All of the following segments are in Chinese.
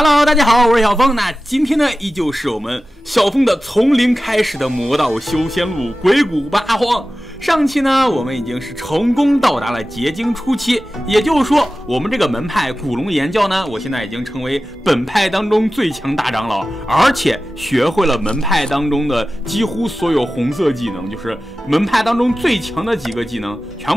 Hello，大家好，我是小峰。那今天呢，依旧是我们小峰的从零开始的魔道修仙路鬼谷八荒。上期呢，我们已经是成功到达了结晶初期，也就是说，我们这个门派古龙岩教呢，我现在已经成为本派当中最强大长老，而且学会了门派当中的几乎所有红色技能，就是门派当中最强的几个技能，全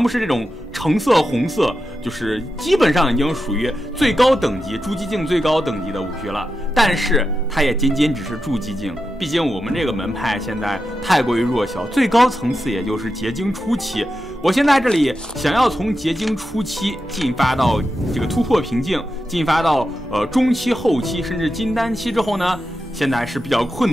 部是这种橙色、红色，就是基本上已经属于最高等级筑基境最高等级的武学了。但是它也仅仅只是筑基境，毕竟我们这个门派现在太过于弱小，最高层次也就是结晶初期。我现在这里想要从结晶初期进发到这个突破瓶颈，进发到呃中期、后期，甚至金丹期之后呢，现在是比较困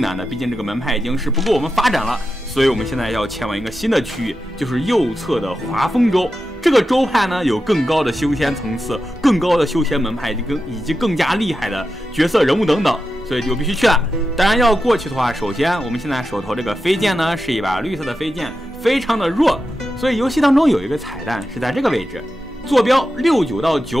难的。毕竟这个门派已经是不够我们发展了，所以我们现在要前往一个新的区域，就是右侧的华丰州。这个州派呢，有更高的修仙层次，更高的修仙门派，以及更以及更加厉害的角色人物等等，所以就必须去了。当然要过去的话，首先我们现在手头这个飞剑呢，是一把绿色的飞剑，非常的弱，所以游戏当中有一个彩蛋是在这个位置，坐标六九到九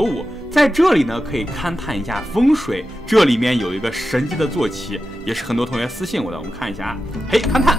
五，在这里呢可以勘探一下风水，这里面有一个神奇的坐骑，也是很多同学私信我的，我们看一下啊，嘿，勘探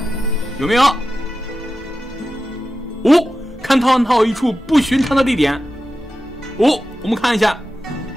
有没有？五。勘探到一处不寻常的地点，哦，我们看一下，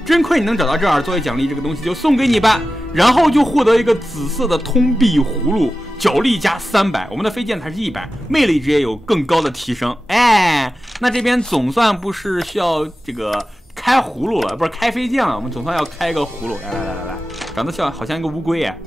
真亏你能找到这儿，作为奖励，这个东西就送给你吧。然后就获得一个紫色的通臂葫芦，脚力加三百，我们的飞剑才是一百，魅力值也有更高的提升。哎，那这边总算不是需要这个开葫芦了，不是开飞剑了，我们总算要开一个葫芦。来来来来来，长得像好像一个乌龟耶。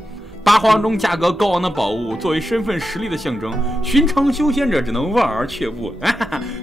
八荒中价格高昂的宝物，作为身份实力的象征，寻常修仙者只能望而却步，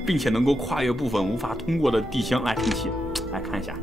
并且能够跨越部分无法通过的地形。来，神奇，来看一下，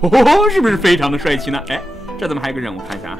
哦，是不是非常的帅气呢？哎，这怎么还有个任务？看一下啊，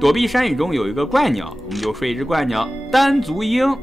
躲避山雨中有一个怪鸟，我们就睡一只怪鸟，单足鹰，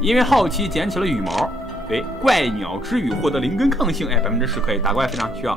因为好奇捡起了羽毛。哎，怪鸟之羽获得灵根抗性，哎，百分之十可以打怪，非常需要。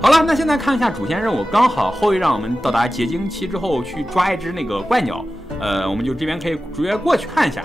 好了，那现在看一下主线任务，刚好后羿让我们到达结晶期之后去抓一只那个怪鸟，呃，我们就这边可以直接过去看一下。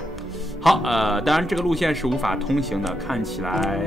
好，呃，当然这个路线是无法通行的，看起来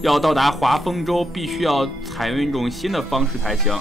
要到达华丰州必须要采用一种新的方式才行。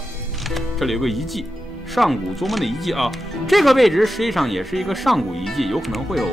这里有个遗迹，上古宗门的遗迹啊，这个位置实际上也是一个上古遗迹，有可能会有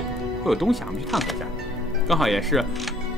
会有东西，我们去探索一下。刚好也是。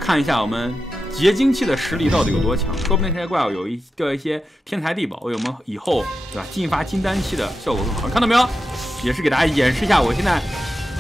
看一下我们结晶器的实力到底有多强，说不定这些怪物有一掉一些天才地宝，为我们以后对吧进发金丹期的效果更好。看到没有？也是给大家演示一下我现在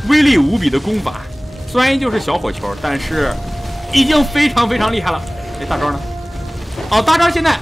威力无比的功法，虽然依旧是小火球，但是已经非常非常厉害了。哎，大招呢？哦，大招现在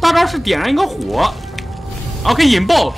大招是点燃一个火，然后可以引爆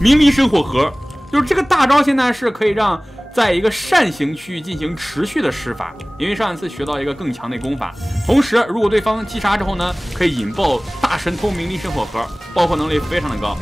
明离神火核，就是这个大招现在是可以让。在一个扇形区域进行持续的施法，因为上一次学到一个更强的功法。同时，如果对方击杀之后呢，可以引爆大神通明离神火核，爆破能力非常的高，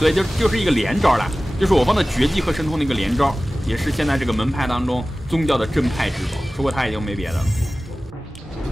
所以就就是一个连招了，就是我方的绝技和神通的一个连招，也是现在这个门派当中宗教的正派之宝。除过他已经没别的了，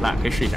来可以试一下。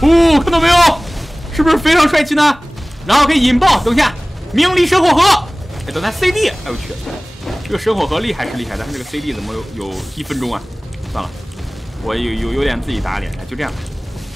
哦，看到没有？是不是非常帅气呢？然后可以引爆，等一下，明离神火核，哎，等他 CD，哎我去。这个神火核厉害是厉害，但是这个 CD 怎么有有一分钟啊？算了，我有有有点自己打脸，哎就这样吧。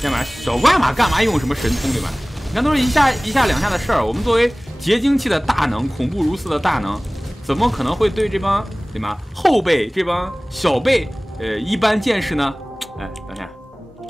先把小怪嘛，干嘛用什么神通对吧？你看都是一下一下两下的事儿。我们作为结晶器的大能，恐怖如斯的大能，怎么可能会对这帮对吗后辈这帮小辈呃一般见识呢？哎，等一下，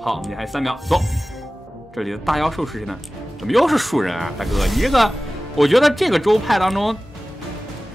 好，我们还有三秒，走。这里的大妖兽是谁呢？怎么又是树人啊，大哥？你这个，我觉得这个州派当中。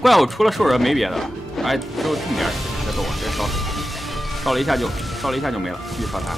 怪物除了兽人没别的了，哎，只有这么点血，别逗我，直接烧死，烧了一下就烧了一下就没了，继续烧他。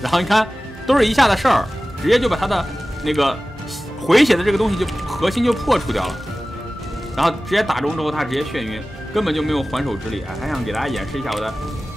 然后你看，都是一下的事儿，直接就把他的那个回血的这个东西就核心就破除掉了，然后直接打中之后他直接眩晕，根本就没有还手之力。哎，还想给大家演示一下我的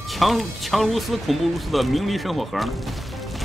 强强如斯、恐怖如斯的明离神火核呢，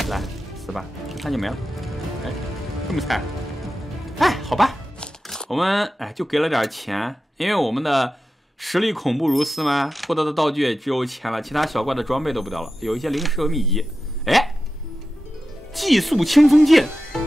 来死吧，他就没了。哎，这么菜？哎，好吧，我们哎就给了点钱。因为我们的实力恐怖如斯吗？获得的道具也只有钱了，其他小怪的装备都不掉了，有一些灵石和秘籍。哎，寄宿清风剑，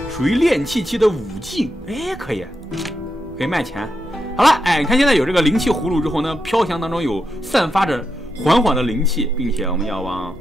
属于炼气期的武器。哎，可以，可以卖钱。好了，哎，你看现在有这个灵气葫芦之后呢，飘翔当中有散发着缓缓的灵气，并且我们要往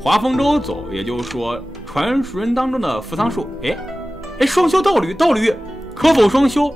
华丰州走，也就是说传说人当中的扶桑树。哎，哎，双修道侣，道侣可否双修？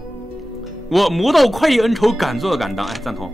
我魔道快意恩仇，敢做敢当。哎，赞同。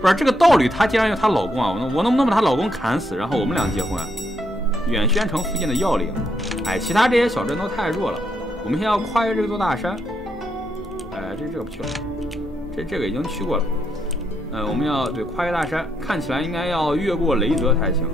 不是这个道侣，她既然有她老公啊，我能我能不能把她老公砍死，然后我们俩结婚？啊远宣城附近的要领。哎，其他这些小镇都太弱了，我们先要跨越这座大山。哎，这这个不去了，这这个已经去过了。嗯，我们要对跨越大山，看起来应该要越过雷泽才行。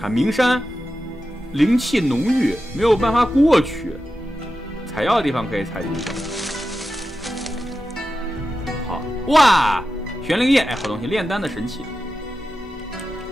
看名山，灵气浓郁，没有办法过去。采药的地方可以采集一下。好哇，玄灵液，哎，好东西，炼丹的神器。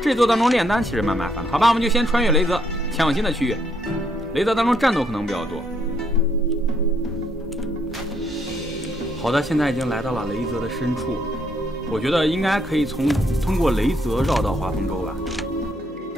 这座当中炼丹其实蛮麻烦的，好吧，我们就先穿越雷泽，前往新的区域。雷泽当中战斗可能比较多。好的，现在已经来到了雷泽的深处，我觉得应该可以从通过雷泽绕到华丰州吧。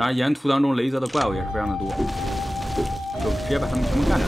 当然，沿途当中雷泽的怪物也是非常的多，就直接把他们全部干掉。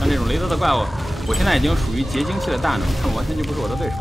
像这种雷泽的怪物，我现在已经属于结晶器的大能，他们完全就不是我的对手。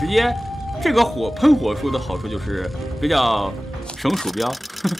直接，这个火喷火术的好处就是比较省鼠标。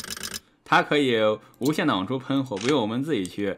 它可以无限的往出喷火，不用我们自己去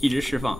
一直释放。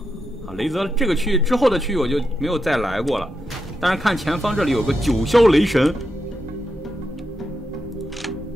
啊，雷泽这个区域之后的区域我就没有再来过了。但是看前方这里有个九霄雷神，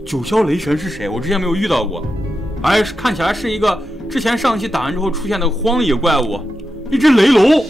九霄雷神是谁？我之前没有遇到过。哎，看起来是一个之前上期打完之后出现的荒野怪物，一只雷龙。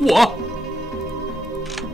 我，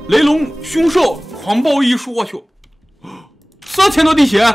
雷龙凶兽狂暴一术，我去，三千多滴血。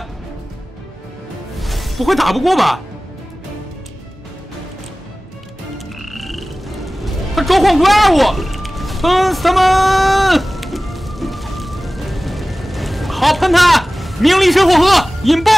不会打不过吧？他召唤怪物，喷他们！好喷他！名利神火核引爆！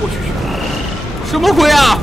我去我去！什么鬼啊？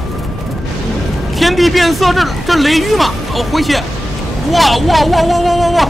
天地变色，这这雷域吗？哦，回血！哇哇哇哇哇哇哇！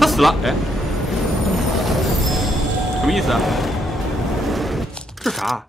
他死了！哎，什么意思啊？这啥？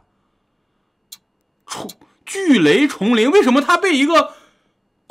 重巨雷重灵？为什么他被一个？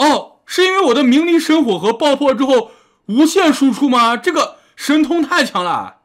哦，是因为我的明离神火核爆破之后无限输出吗？这个神通太强了！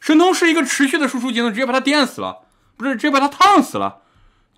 神通是一个持续的输出技能，直接把他电死了，不是直接把他烫死了。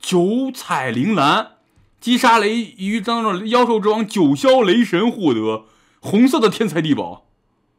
九彩铃兰击杀雷于当中妖兽之王九霄雷神获得红色的天才地宝，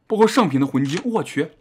包括上品的魂金。我去，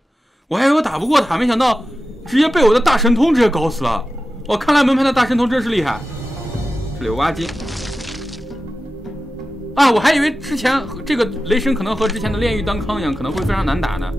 我还以为打不过他，没想到。直接被我的大神通直接搞死了！我看来门派的大神通真是厉害。这里有挖金啊！我还以为之前这个雷神可能和之前的炼狱当康一样，可能会非常难打呢。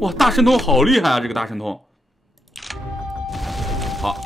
哇，大神通好厉害啊！这个大神通。好，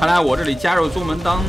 看来我这里加入宗门当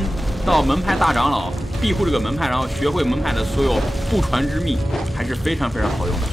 到门派大长老，庇护这个门派，然后学会门派的所有不传之秘，还是非常非常好用的。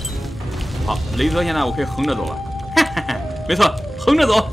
好，雷泽现在我可以横着走了。哈 哈没错，横着走。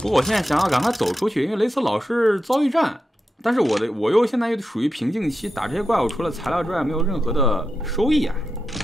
不过我现在想要赶快走出去，因为雷泽老是遭遇战，但是我的我又现在又属于瓶颈期，打这些怪物除了材料之外没有任何的收益啊！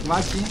挖金，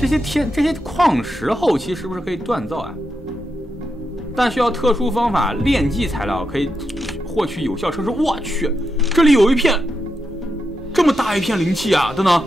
这些天这些矿石后期是不是可以锻造啊？但需要特殊方法炼技材料可以获取有效车身。我去，这里有一片这么大一片灵气啊！等等，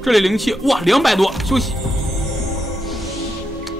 这里灵气哇两百多，休息。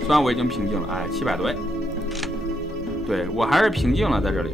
虽然我已经平静了，哎，七百多，对我还是平静了，在这里。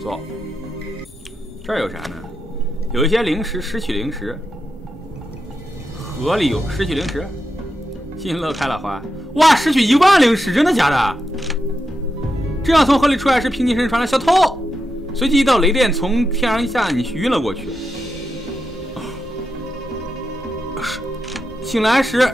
走，这儿有啥呢？有一些零食，拾取零食。河里有拾取灵石，心乐开了花。哇，拾取一万零食，真的假的？这样从河里出来时，平静声传来：“小偷！”随即一道雷电从天上一下，你晕了过去。醒来时。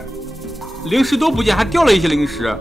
零食都不见，还掉了一些零食。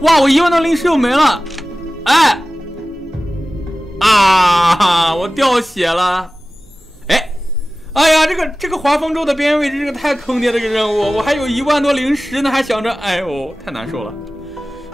哇，我一万多灵石又没了！哎，啊，我掉血了！哎，哎呀，这个这个华丰州的边缘位置，这个太坑爹！这个任务，我还有一万多灵石呢，还想着，哎呦，太难受了。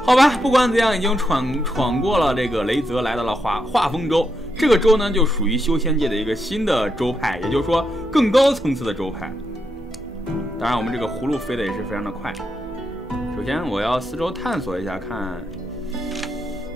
好吧，不管怎样，已经闯闯过了这个雷泽，来到了华华丰州。这个州呢，就属于修仙界的一个新的州派，也就是说，更高层次的州派。当然，我们这个葫芦飞的也是非常的快。首先，我要四周探索一下，看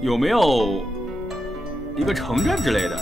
有没有一个城镇之类的。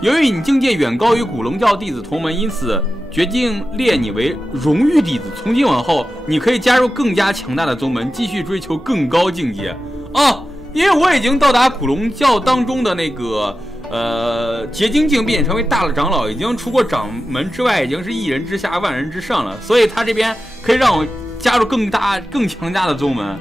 由于你境界远高于古龙教弟子同门，因此决定列你为荣誉弟子。从今往后，你可以加入更加强大的宗门，继续追求更高境界。哦，因为我已经到达古龙教当中的那个呃结晶境，并成为大的长老，已经除过掌门之外，已经是一人之下万人之上了。所以他这边可以让我加入更大更强大的宗门。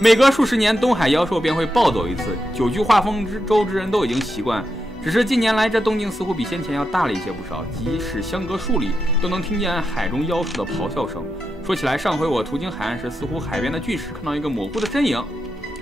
每隔数十年，东海妖兽便会暴走一次。久居画风之州之人都已经习惯，只是近年来这动静似乎比先前要大了一些不少。即使相隔数里，都能听见海中妖兽的咆哮声。说起来，上回我途经海岸时，似乎海边的巨石看到一个模糊的身影。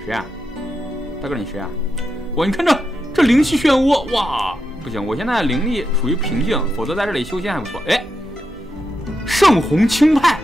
谁啊？大哥，你谁啊？哇，你看这这灵气漩涡，哇，不行，我现在灵力属于平静，否则在这里修仙还不错。哎，圣红青派，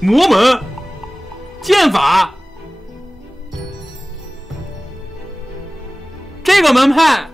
魔门。剑法，这个门派，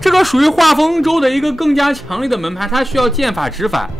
这个属于画风州的一个更加强烈的门派，它需要剑法指法。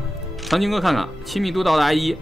长青哥，看看亲密度到达一，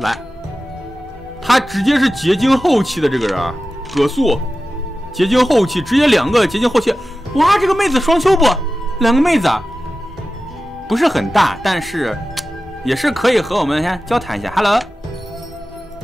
来，他直接是结晶后期的这个人，葛素，结晶后期，直接两个结晶后期，哇，这个妹子双修不？两个妹子，不是很大，但是也是可以和我们先交谈一下。Hello。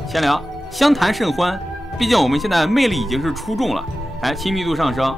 闲聊，相谈甚欢。毕竟我们现在魅力已经是出众了，哎，亲密度上升。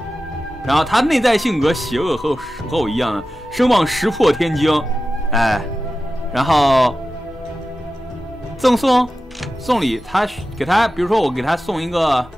然后他内在性格邪恶，和和我一样的，声望石破天惊，哎。然后赠送送礼，他给他，比如说我给他送一个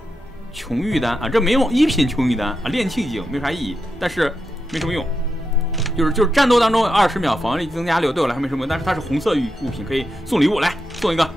琼玉丹啊，这没用，一品琼玉丹啊，炼气境没啥意义，但是没什么用。就是就是战斗当中二十秒防御力增加六，对我来说没什么，但是它是红色物物品，可以送礼物，来送一个。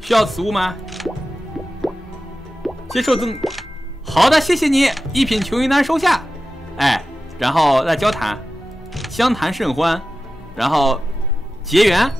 需要此物吗？接受赠，好的，谢谢你，一品琼云丹收下。哎，然后再交谈，相谈甚欢，然后结缘，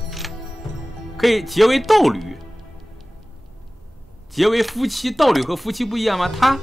可以结为道侣，结为夫妻。道侣和夫妻不一样吗？他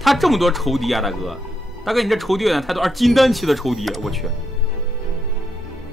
他这么多仇敌啊，大哥，大哥你这仇敌有点太多，而金丹期的仇敌，我去，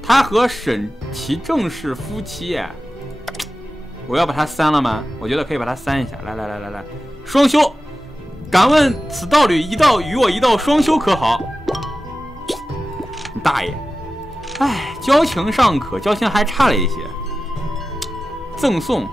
他和沈其正是夫妻。我要把他删了吗？我觉得可以把他删一下。来来来来来，双修，敢问此道侣一道与我一道双修可好？你大爷！哎，交情尚可，交情还差了一些。赠送，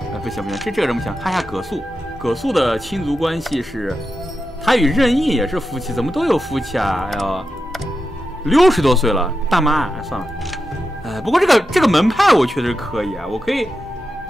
哎不行不行，这这个人不行。看一下葛素，葛素的亲族关系是，他与任意也是夫妻，怎么都有夫妻啊？哎呦，六十多岁了，大妈，哎算了。哎，不过这个这个门派我确实可以啊，我可以，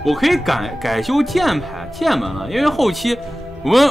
我可以改改修剑派剑门了，因为后期我们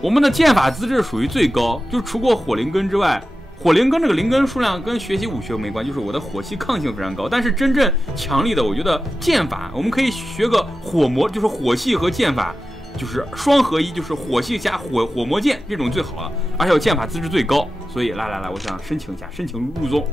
我们的剑法资质属于最高，就除过火灵根之外，火灵根这个灵根数量跟学习武学没关，就是我的火系抗性非常高。但是真正强力的，我觉得剑法我们可以学个火魔，就是火系和剑法就是双合一，就是火系加火火魔剑这种最好了，而且我剑法资质最高，所以来来来，我想申请一下，申请入宗，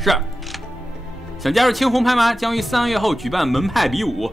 是。想加入青红派吗？将于三个月后举办门派比武。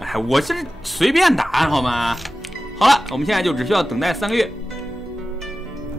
哎，我这是随便打好吗？好了，我们现在就只需要等待三个月。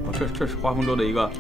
哦，这这是花风州的一个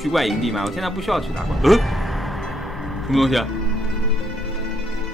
巨怪营地吗？我现在不需要去打怪。嗯？什么东西？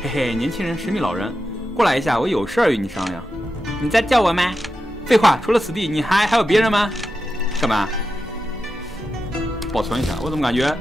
嘿嘿，年轻人，神秘老人，过来一下，我有事儿与你商量。你在叫我吗？废话，除了此地，你还还有别人吗？干嘛？保存一下，我怎么感觉？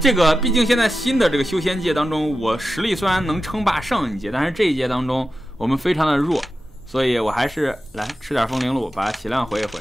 这个毕竟现在新的这个修仙界当中，我实力虽然能称霸上一届，但是这一届当中我们非常的弱，所以我还是来吃点风铃露，把血量回一回，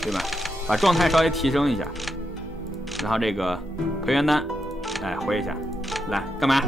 对吧？把状态稍微提升一下，然后这个培元丹，哎，回一下，来干嘛？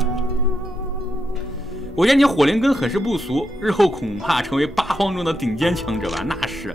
我见你火灵根很是不俗，日后恐怕成为八荒中的顶尖强者吧？那是，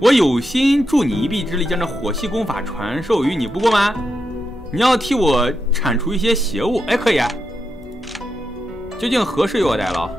我有心助你一臂之力，将这火系功法传授于你，不过吗？你要替我铲除一些邪物，哎，可以啊。究竟何事由我代劳？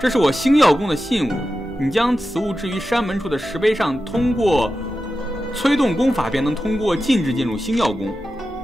这是我星耀宫的信物，你将此物置于山门处的石碑上，通过催动功法，便能通过禁制进入星耀宫。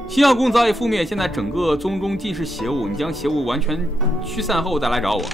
星耀宫早已覆灭，现在整个宗中尽是邪物，你将邪物完全驱散后再来找我。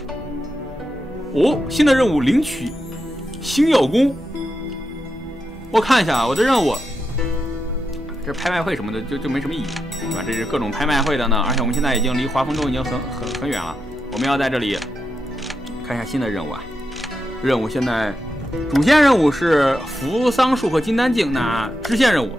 哦，新的任务领取星耀宫。我看一下啊我的任务。这拍卖会什么的就就没什么意义，对吧？这是各种拍卖会的呢，而且我们现在已经离华丰州已经很很很远了。我们要在这里看一下新的任务啊。任务现在主线任务是扶桑树和金丹镜，那支线任务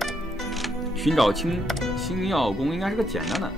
寻找青星耀宫应该是个简单的。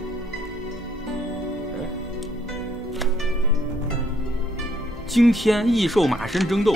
惊天异兽马身争斗，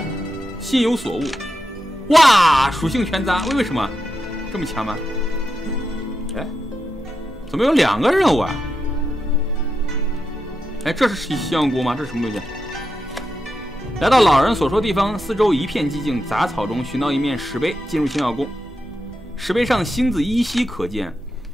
心有所悟。哇，属性全砸，为为什么这么强吗？哎，怎么有两个任务啊？哎，这是西西洋国吗？这是什么东西？来到老人所说地方，四周一片寂静，杂草中寻到一面石碑，进入星耀宫。石碑上星字依稀可见。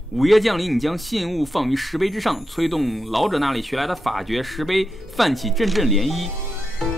午夜降临，你将信物放于石碑之上，催动老者那里学来的法诀，石碑泛起阵阵涟漪。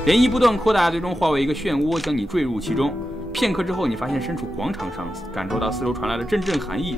涟漪不断扩大，最终化为一个漩涡，将你坠入其中。片刻之后，你发现身处广场上，感受到四周传来的阵阵寒意。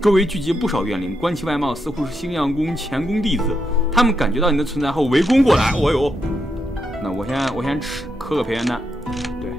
周围聚集不少怨灵，观其外貌，似乎是星耀宫前宫弟子。他们感觉到你的存在后，围攻过来。哦呦！那我先我先吃磕个培元丹，对，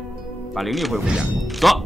把灵力恢复一下。走，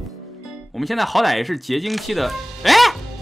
我们现在好歹也是结晶期的。哎，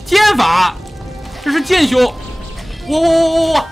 剑法，这是剑修。哇哇哇哇哇，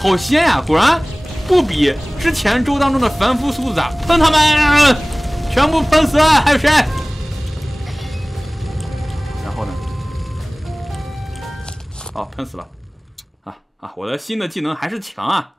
好仙呀！果然不比之前周当中的凡夫俗子啊！喷他们，全部喷死！还有谁？然后呢哦，喷死了！啊啊，我的新的技能还是强啊，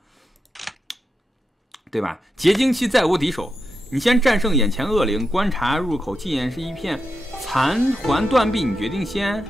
对吧？结晶期再无敌手，你先战胜眼前恶灵，观察入口，竟然是一片残垣断壁。你决定先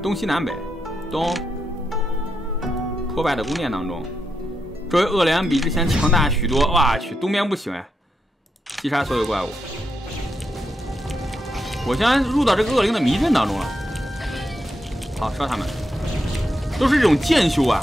东西南北，东破败的宫殿当中，周围恶灵比之前强大许多。哇去，东边不行哎，击杀所有怪物。我先入到这个恶灵的迷阵当中了。好，烧他们，都是这种剑修啊！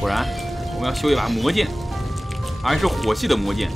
果然，我们要修一把魔剑，而是火系的魔剑，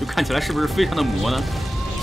就看起来是不是非常的魔呢？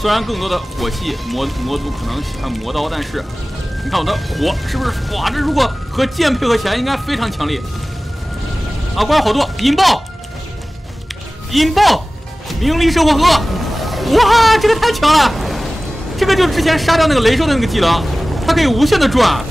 虽然更多的火系魔魔族可能喜欢魔刀，但是你看我的火是不是？哇，这如果和剑配合起来，应该非常强烈啊！怪好多，引爆，引爆，明离生火河！哇，这个太强了！这个就是之前杀掉那个雷兽的那个技能。它可以无限的转，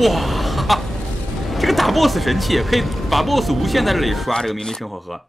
哇！这个打 BOSS 神器，可以把 BOSS 无限在这里刷。这个明离生火盒，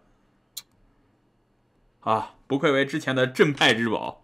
啊，不愧为之前的镇派之宝。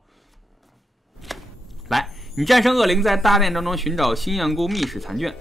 来，你战胜恶灵，在大殿当中寻找新阳宫秘史残卷。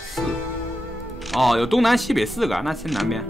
四，哦，有东南西北四个，那先南边，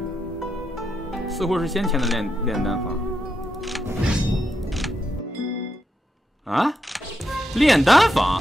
似乎是先前的炼炼丹房。啊？炼丹房，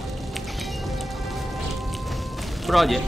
不着急，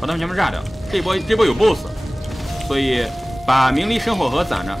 把他们全部炸掉。这波这波有 BOSS，所以把明离神火河攒着。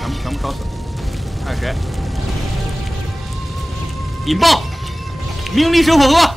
全部全部烧死。还有谁？引爆！明离神火河，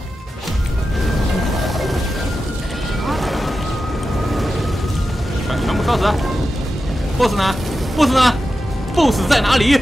全全部烧死。BOSS 呢？BOSS 呢？BOSS 在哪里？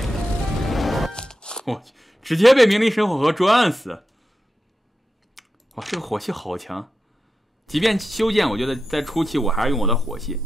我去，直接被明离神火河转死！这个火系好强！即便修建，我觉得在初期我还是用我的火系。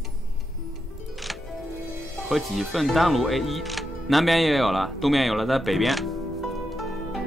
和几份丹炉 A 一，南边也有了，东边有了，在北边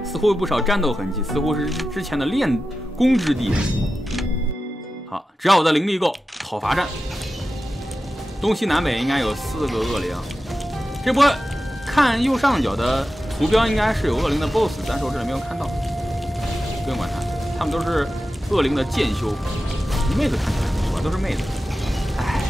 似乎有不少战斗痕迹，似乎是之前的练功之地。好，只要我的灵力够，讨伐战。东西南北应该有四个恶灵。这波看右上角的。图标应该是有恶灵的 BOSS，但是我这里没有看到，不用管他，他们都是恶灵的剑修。妹子看起来不错，都是妹子。哎，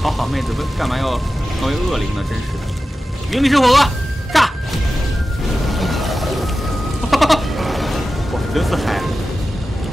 好好妹子，为干嘛要成为恶灵呢？真是的。明离生火河，炸！哈哈！哇，真是嗨，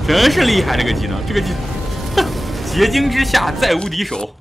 真是厉害这个技能，这个技，结晶之下再无敌手。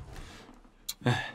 哎，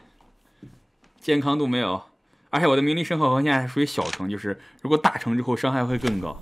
健康度没有。而且我的名利生火河现在还属于小成，就是如果大成之后伤害会更高。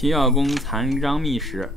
星耀宫残章秘石，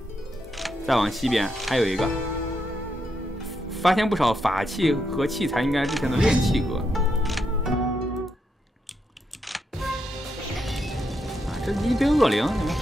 再往西边还有一个，发现不少法器和器材，应该之前的炼器阁。啊，这一堆恶灵，你们。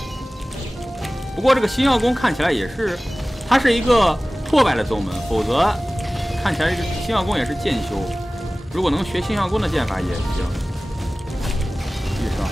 不过这个星耀宫看起来也是，它是一个破败的宗门，否则看起来星耀宫也是剑修。如果能学星耀宫的剑法也行。继续烧，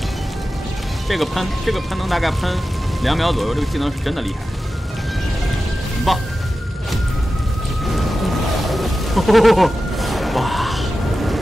这个喷，这个喷能大概喷两秒左右，这个技能是真的厉害，很棒。哇！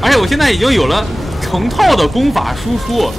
而且我现在已经有了成套的功法输出，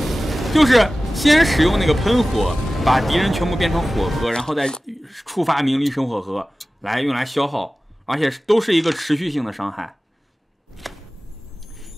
就是先使用那个喷火，把敌人全部变成火核，然后再触发明离神火核来用来消耗，而且都是一个持续性的伤害。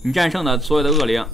你战胜的所有的恶灵，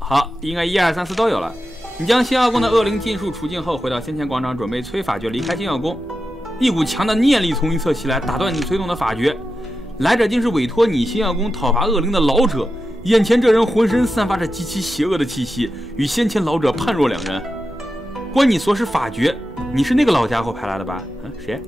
好，应该一二三四都有了。你将星耀宫的恶灵尽数除尽后，回到先前广场，准备催法诀离开星耀宫。一股强的念力从一侧袭来，打断你催动的法诀。来者竟是委托你星耀宫讨伐恶灵的老者。眼前这人浑身散发着极其邪恶的气息，与先前老者判若两人。关你所使法诀，你是那个老家伙派来的吧？嗯，谁？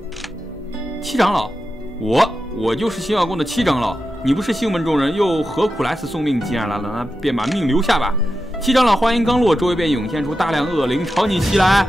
七长老，我，我就是星耀宫的七长老。你不是星门中人，又何苦来此送命？既然来了，那便把命留下吧。七长老话音刚落，周围便涌现出大量恶灵朝你袭来。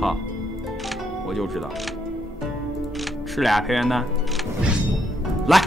靠，我就知道。吃俩培元丹，来，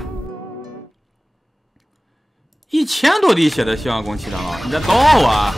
一千多滴血的星耀宫七长老，你在逗我？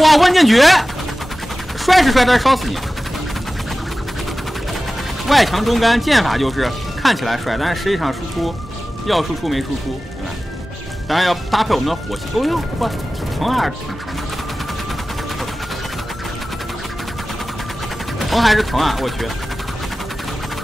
哇，万剑诀，帅是帅，但是烧死你。外强中干，剑法就是看起来帅，但是实际上输出要输出没输出，当然要搭配我们的火系。哦呦，我疼还是挺疼的，疼还是疼啊！我去。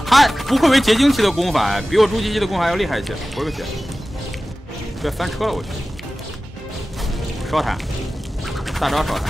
他不愧为结晶期的功法，比我筑基期的功法要厉害一些。回个血，别翻车了，我去！烧他，大招烧他。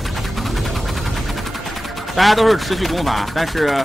大家都是持续功法，但是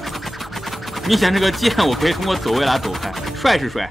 明显这个剑我可以通过走位来躲开，帅是帅。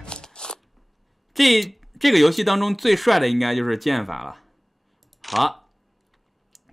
这这个游戏当中最帅的应该就是剑法了。好，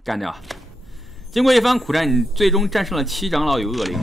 干掉。经过一番苦战，你最终战胜了七长老与恶灵。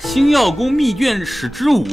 星耀宫秘卷史之五，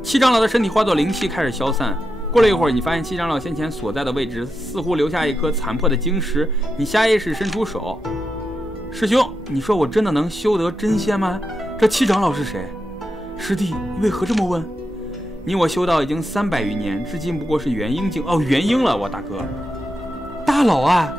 七长老的身体化作灵气开始消散。过了一会儿，你发现七长老先前所在的位置似乎留下一颗残破的晶石。你下意识伸出手，师兄，你说我真的能修得真仙吗？这七长老是谁？师弟，你为何这么问？你我修道已经三百余年，至今不过是元婴境哦，元婴了，我大哥，大佬啊！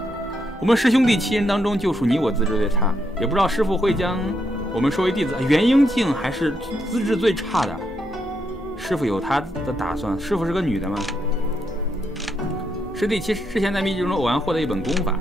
我们师兄弟七人当中，就属你我资质最差，也不知道师傅会将。我们说为弟子，元婴境还是资质最差的。师傅有他的打算。师傅是个女的吗？师弟，其实之前在秘境中偶然获得一本功法。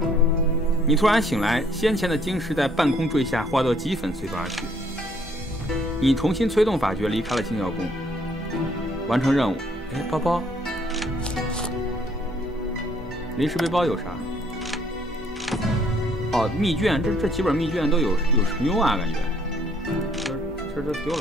你突然醒来，先前的晶石在半空坠下，化作齑粉随风而去。你重新催动法诀，离开了青瑶宫，完成任务。哎，包包，临时背包有啥？哦，密卷，这这几本密卷都有有什么用啊？感觉。这这丢了，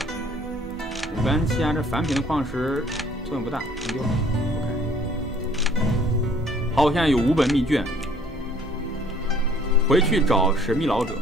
五元气啊！这返品的矿石作用不大，丢了。OK，好，我现在有五本密卷，回去找神秘老者。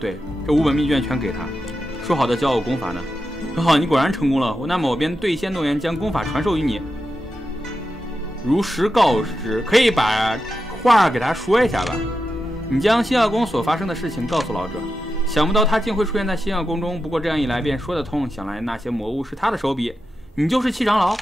对，这五本密卷全给他，说好的教我功法呢？很好，你果然成功了。我那么我便兑现诺言，将功法传授于你。如实告知，可以把话给他说一下吧。你将星耀宫所发生的事情告诉老者。想不到他竟会出现在星耀宫中，不过这样一来便说得通。想来那些魔物是他的手笔，你就是七长老。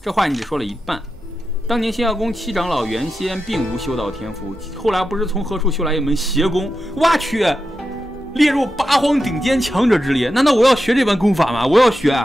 这话你只说了一半。当年星耀宫七长老原先并无修道天赋，后来不知从何处修来一门邪功。我去，列入八荒顶尖强者之列。难道我要学这门功法吗？我要学。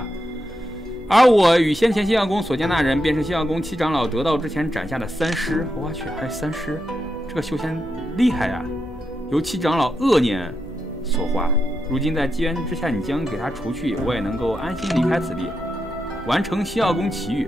而我与先前星耀宫所见那人，便是星耀宫七长老得道之前斩下的三尸。我去，还是三尸，这个修仙厉害呀！由七长老恶念所化，如今在机缘之下，你将给他除去，我也能够安心离开此地，完成西奥宫奇遇。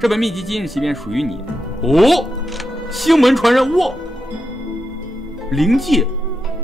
这本秘籍今日起便属于你。哦，星门传人，哇！灵技，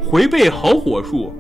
回背好火术，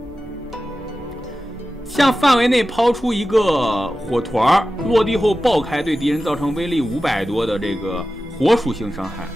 向范围内抛出一个火团，落地后爆开，对敌人造成威力五百多的这个火属性伤害，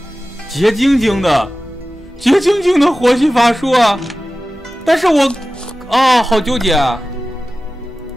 结晶晶的。结晶晶的火系法术啊！但是我，啊，好纠结啊！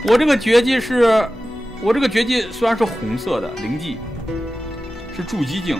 我这个绝技是，我这个绝技虽然是红色的灵技，是筑基境，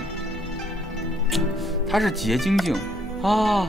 它是结晶境啊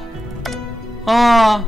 啊！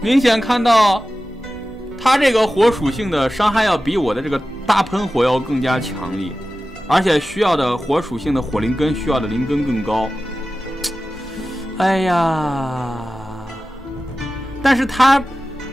明显看到，它这个火属性的伤害要比我的这个大喷火要更加强力，而且需要的火属性的火灵根需要的灵根更高。哎呀，但是他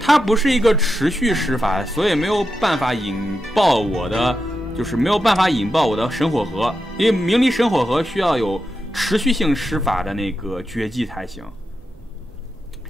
它不是一个持续施法，所以没有办法引爆我的，就是没有办法引爆我的神火核，因为明离神火核需要有持续性施法的那个绝技才行。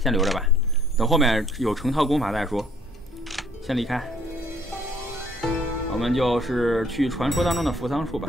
先留着吧，等后面有成套功法再说。先离开，我们就是去传说当中的扶桑树吧。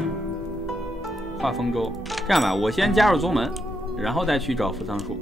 画风舟，这样吧，我先加入宗门，然后再去找扶桑树。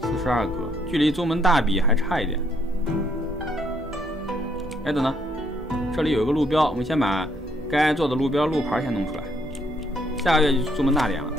四十二格，距离宗门大比还差一点。哎，等等，这里有一个路标，我们先把该做的路标路牌先弄出来。下个月就宗门大典了，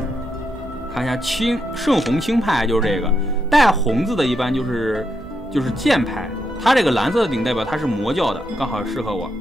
看一下青圣红青派就是这个带红字的，一般就是就是剑派。它这个蓝色的顶代表它是魔教的，刚好适合我。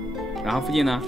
然后附近呢？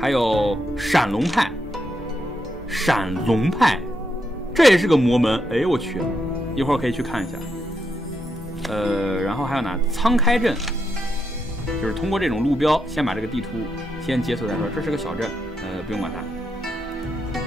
还有闪龙派，闪龙派，这也是个魔门。哎呦，我去，一会儿可以去看一下。呃，然后还有哪？苍开镇，就是通过这种路标，先把这个地图先解锁再说。这是个小镇，呃，不用管它。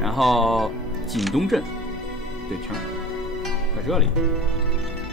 然后锦东镇，对，全在这里。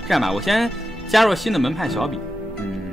这样吧，我先加入新的门派小比。嗯，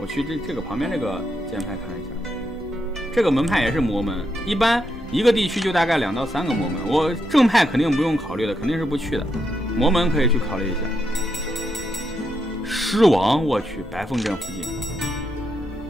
我去这这个旁边这个剑派看一下，这个门派也是魔门，一般一个地区就大概两到三个魔门。我正派肯定不用考虑的，肯定是不去的。魔门可以去考虑一下。狮王，我去，白凤镇附近，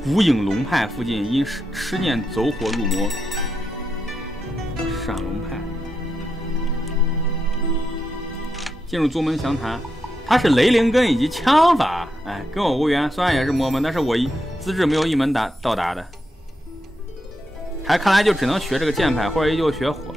古影龙派附近因痴痴念走火入魔，闪龙派，进入宗门详谈。他是雷灵根以及枪法，哎，跟我无缘。虽然也是魔门，但是我资质没有一门达到达的，还看来就只能学这个剑派，或者就学火。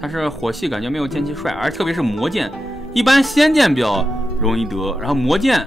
但是火系感觉没有剑气帅，而特别是魔剑，一般仙剑比较容易得，然后魔剑，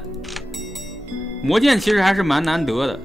魔剑其实还是蛮难得的。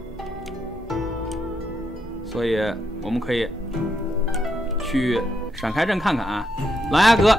所以我们可以去闪开镇看看啊，狼牙阁，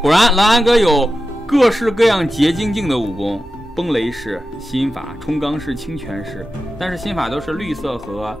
果然狼牙阁有。各式各样结晶境的武功，崩雷式、心法、冲钢式、清泉式，但是心法都是绿色和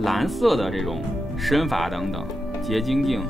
蓝色的这种身法等等结晶境。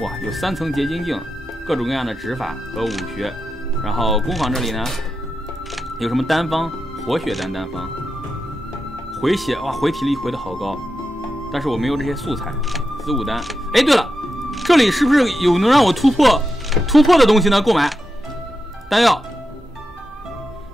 哇，有三层结晶境，各种各样的指法和武学。然后攻防这里呢，有什么单方活血丹单方，回血哇，回体力回的好高。但是我没有这些素材，子午丹。哎，对了，这里是不是有能让我突破？突破的东西呢？购买丹药、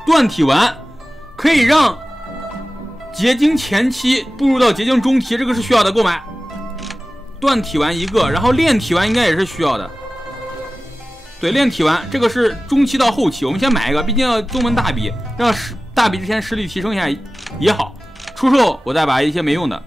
断体丸，可以让结晶前期步入到结晶中期，这个是需要的。购买断体丸一个，然后炼体丸应该也是需要的。对，炼体丸这个是中期到后期，我们先买一个，毕竟要宗门大比，让实大比之前实力提升一下也好。出售我再把一些没用的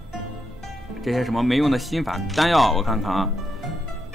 这些什么没用的心法丹药，我看看啊，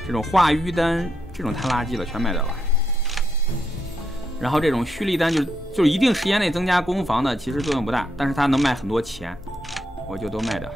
这种化瘀丹。这种太垃圾了，全卖掉了。然后这种蓄力丹就是就是一定时间内增加攻防的，其实作用不大，但是它能卖很多钱，我就都卖掉。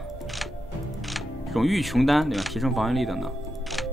这种御穷丹对吧？提升防御力等等，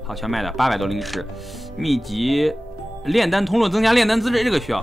好，全卖掉，八百多灵石。秘籍炼丹通路增加炼丹资质，这个需要。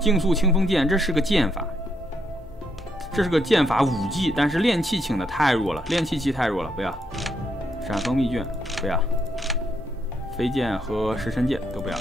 竞速清风剑，这是个剑法，这是个剑法武技，但是炼气请的太弱了，炼气期太弱了，不要。闪风秘卷，不要。飞剑和食神剑都不要。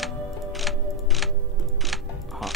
好，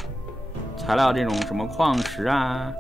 材料这种什么矿石啊，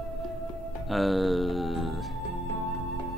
呃，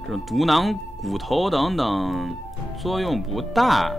这种毒囊骨头等等作用不大，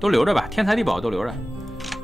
都留着吧。天才地宝都留着。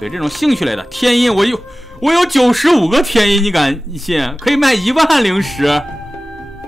对这种兴趣类的天音，我有我有九十五个天音，你敢信？可以卖一万灵石，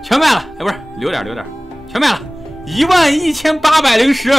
全卖了。哎，不是，留点留点，全卖了，一万一千八百灵石。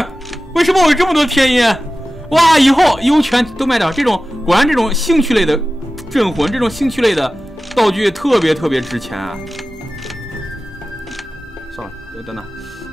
为什么我有这么多天音？哇！以后优全都卖掉。这种果然，这种兴趣类的镇魂，这种兴趣类的道具特别特别值钱啊！算了，等等，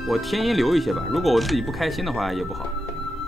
我天音留一些吧。如果我自己不开心的话也不好，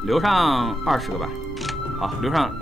留上二十个吧。好，留上。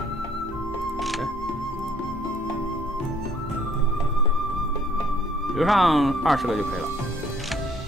留上二十个就可以了。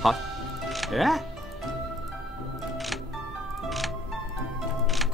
好，哎。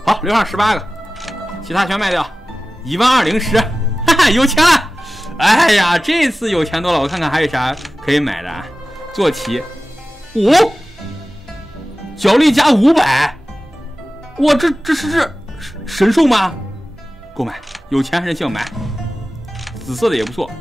好，留上十八个，其他全卖掉，一万二零十，哈哈，有钱了！哎呀，这次有钱多了，我看看还有啥可以买的。坐骑，五，脚力加五百，哇，这这是这神兽吗？购买，有钱任性买。紫色的也不错。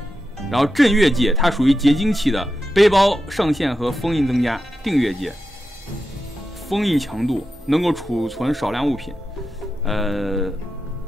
然后镇月戒，它属于结晶期的背包上限和封印增加。定月戒，封印强度能够储存少量物品。呃，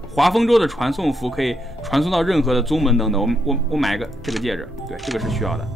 华丰州的传送符可以传送到任何的宗门等等。我我我买个这个戒指，对，这个是需要的。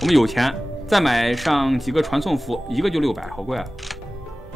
我们有钱，再买上几个传送符，一个就六百，好贵啊。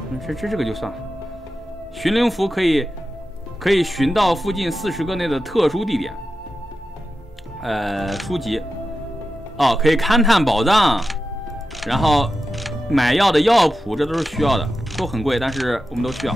嗯，这这这个就算了。寻灵符可以可以寻到附近四十个内的特殊地点。呃，书籍，哦，可以勘探宝藏，然后买药的药谱，这都是需要的，都很贵，但是我们都需要。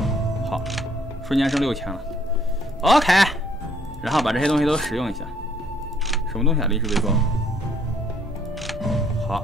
好，瞬间剩六千了。OK，然后把这些东西都使用一下。什么东西啊？临时背包。好，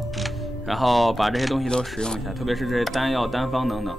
然后把这些东西都使用一下，特别是这些丹药、丹方等等。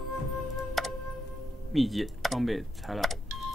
秘籍、装备、材料，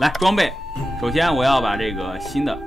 来装备。首先我要把这个新的。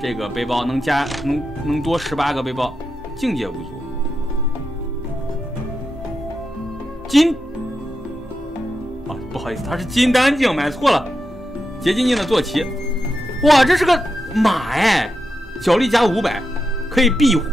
这个背包能加能能多十八个背包，境界不足。金啊，不好意思，它是金丹境，买错了。结晶镜的坐骑，哇，这是个马哎，脚力加五百，可以避火。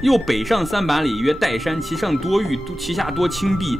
又北上三百里，曰岱山，其上多玉，其下多青碧，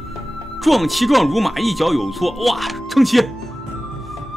壮其壮如马，一脚有错。哇，称奇。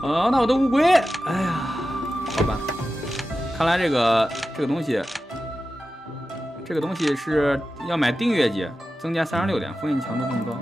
啊，那我的乌龟，哎呀，看来这个这个东西，这个东西是要买订阅戒，增加三十六点，封印强度更高。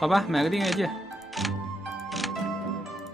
好吧，买个订阅戒，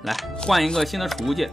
来换一个新的储物戒。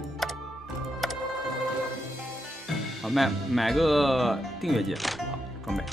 好，买买个订阅戒，好装备。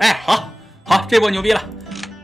哎，好，好，这波牛逼了。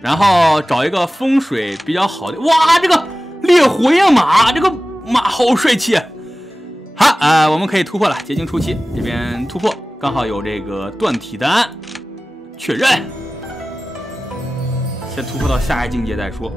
然后找一个风水比较好的，哇，这个烈火焰马，这个马好帅气。好，呃，我们可以突破了。结晶初期这边突破，刚好有这个断体丹，确认。先突破到下一境界再说。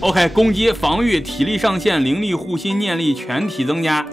OK，攻击、防御、体力上限、灵力、护心、念力全体增加。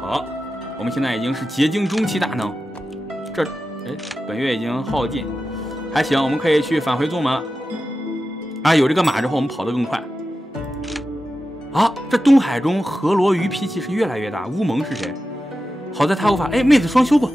好，我们现在已经是结晶中期大能。这，哎，本月已经耗尽，还行，我们可以去返回宗门了。啊，有这个马之后，我们跑得更快。啊，这东海中河罗鱼脾气是越来越大。乌蒙是谁？好在他无法哎，妹子双修不？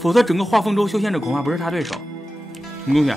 否则整个画风州修仙者恐怕不是他对手。什么东西？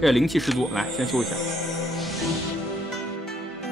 这灵气十足，来先修一下。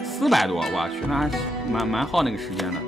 四百多，我去，那还蛮蛮耗那个时间的。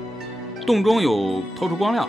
洞中有透出光亮，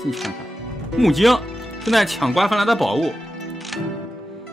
进去看看。木精正在抢官方来的宝物。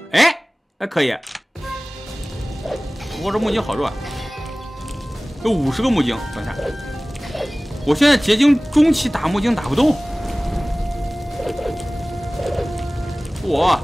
哎，还可以。不过这木精好弱。啊有五十个木精，等一下，我现在结晶中期打木精打不动。我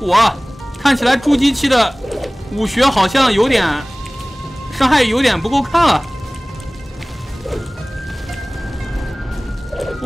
我看起来筑基期的武学好像有点伤害，有点不够看了。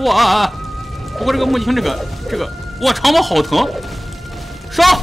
哇！不过这个木精这个这个，哇，长矛好疼！上！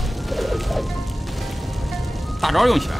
大招用起来。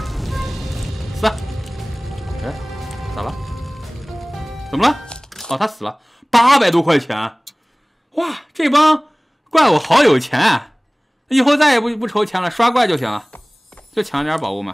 怎么了？哦，他死了，八百多块钱，哇，这帮怪物好有钱啊，以后再也不不愁钱了，刷怪就行了，就抢点宝物嘛。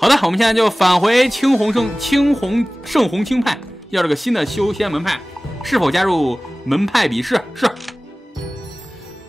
好的，我们现在就返回青红圣青红圣红青派，要这个新的修仙门派，是否加入门派比试？是。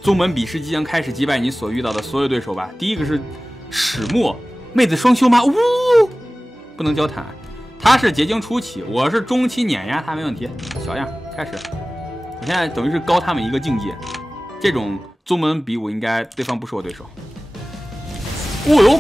宗门比试即将开始，击败你所遇到的所有对手吧。第一个是始末妹子双修吗？呜，不能交谈。他是结晶初期，我是中期碾压他没问题。小样，开始。我现在等于是高他们一个境界。这种宗门比武，应该对方不是我对手。哦呦，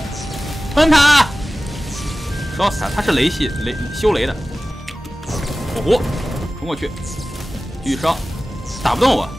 喷他，烧死他！他是雷系雷修雷的。火狐冲过去，继续烧，打不动我。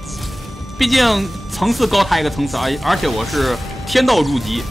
毕竟层次高他一个层次，而而且我是天道筑基，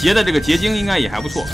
结的这个结晶应该也还不错。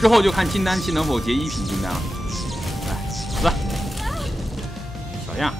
之后就看金丹期能否结一品金丹了。来，死！小样，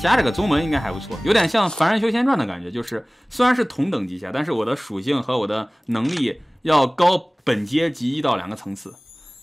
加这个宗门应该还不错，有点像《凡人修仙传》的感觉，就是虽然是同等级下，但是我的属性和我的能力要高本阶级一到两个层次。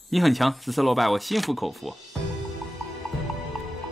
你很强，此次落败我心服口服。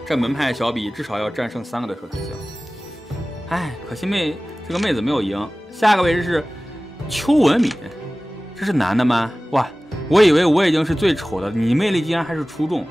这门派小比至少要战胜三个对手才行。哎，可惜妹这个妹子没有赢。下个位置是邱文敏，这是男的吗？哇！我以为我已经是最丑的，你魅力竟然还是出众，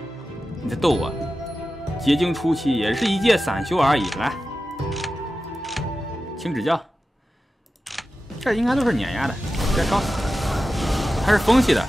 你在逗我？结晶初期也是一介散修而已，来，请指教。这应该都是碾压的，该烧死。他是风系的，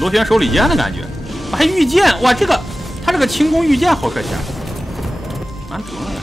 螺旋手里剑的感觉，还御剑，哇，这个他这个轻功御剑好帅气啊，蛮疼的。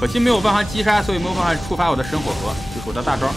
可惜没有办法击杀，所以没有办法触发我的神火核，就是我的大招。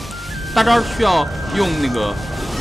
大招需要用那个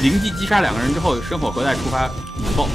灵技击杀两个人之后，神火核再触发引爆。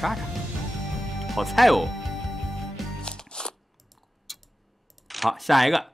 杀杀，好菜哦！好，下一个，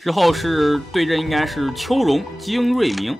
之后是对阵，应该是秋荣精锐明。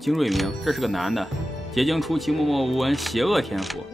精锐明，这是个男的，结晶初期默默无闻，邪恶天赋。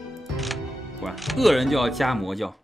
管恶人就要加魔教。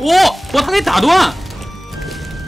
哦，哇，他可以打断。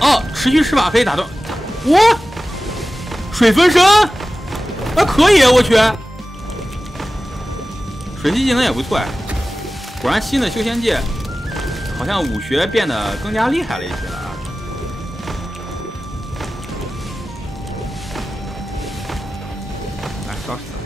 哦，持续施法可以打断。哇，水分身。啊，可以，我去，水系技能也不错哎，果然新的修仙界，好像武学变得更加厉害了一些了啊！来，烧死了！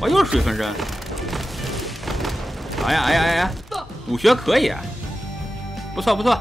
哇，又是水分身！哎呀哎呀哎呀，武学可以啊，不错不错。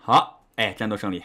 好，哎，战斗胜利，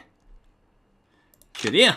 确定。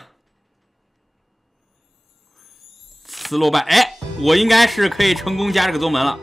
斯落败，哎，我应该是可以成功加这个宗门了。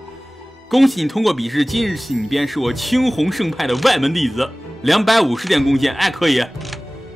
恭喜你通过笔试，今日起你便是我青红圣派的外门弟子，两百五十点贡献，哎，可以，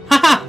哈哈。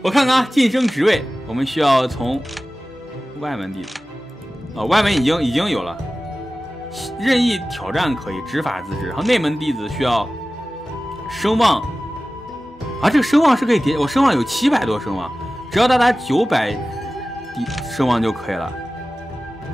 我看看啊，晋升职位，我们需要从外门弟子，啊，外门已经已经有了，任意挑战可以，执法自治。然后内门弟子需要声望，啊，这个声望是可以叠，我声望有七百多声望，只要到达九百。声望就可以了。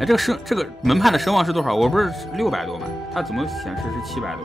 哎，这个声这个门派的声望是多少？我不是六百多吗？它怎么显示是七百多？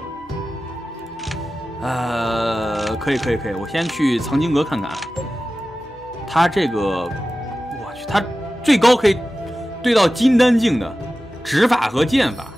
呃，可以可以可以，我先去藏经阁看看。它这个，我去，它最高可以对到金丹境的指法和剑法。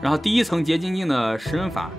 然后第一层结晶境的身法，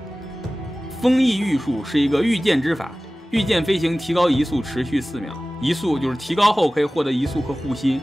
风翼御术是一个御剑之法，御剑飞行提高移速持续四秒。移速就是提高后可以获得移速和护心，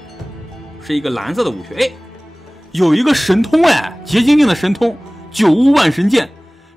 是一个蓝色的武学。哎，有一个神通哎，结晶境的神通九乌万神剑，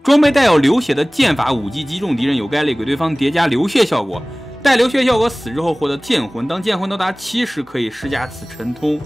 装备带有流血的剑法，武技击中敌人有概率给对方叠加流血效果。带流血效果死之后获得剑魂，当剑魂到达七十可以施加此神通。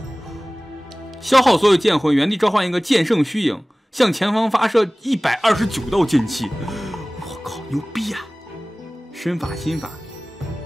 消耗所有剑魂，原地召唤一个剑圣虚影，向前方发射一百二十九道剑气。我靠，牛逼啊！身法心法。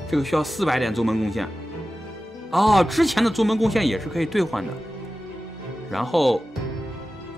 这个需要四百点宗门贡献，哦，之前的宗门贡献也是可以兑换的。然后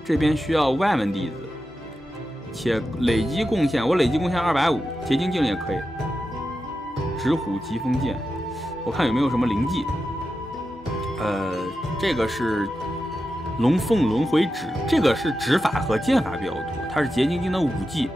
这边需要外门弟子，且累积贡献，我累积贡献二百五，结晶镜也可以。直虎疾风剑，我看有没有什么灵技。呃，这个是龙凤轮回指，这个是指法和剑法比较多，它是结晶晶的武技，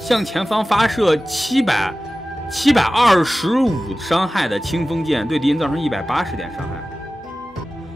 向前方发射七百。七百二十五伤害的清风剑对敌人造成一百八十点伤害，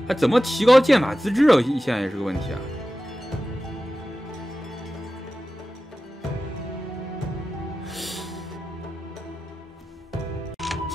还怎么提高剑法资质啊？现在也是个问题啊。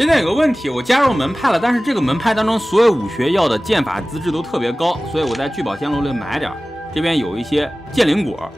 现在有个问题，我加入门派了，但是这个门派当中所有武学要的剑法资质都特别高，所以我在聚宝仙楼里买点这边有一些剑灵果。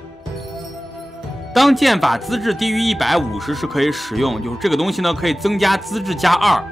当剑法资质低于一百五十是可以使用，就是这个东西呢可以增加资质加二，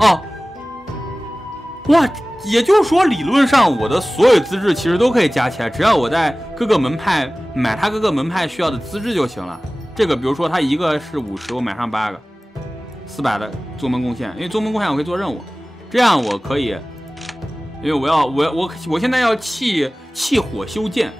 哦，哇，也就是说理论上我的所有资质其实都可以加起来，只要我在各个门派买他各个门派需要的资质就行了。这个比如说他一个是五十，我买上八个，四百的宗门贡献，因为宗门贡献我可以做任务，这样我可以，因为我要我我我现在要气气火修剑，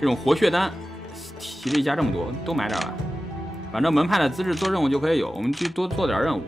这种活血丹。体力加这么多，都买点吧。反正门派的资质做任务就可以有，我们去多做点任务。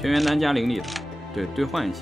轩辕丹加灵力的，对，兑换一些。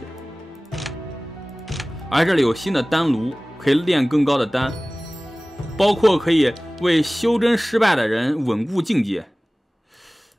而这里有新的丹炉，可以炼更高的丹，包括可以为修真失败的人稳固境界。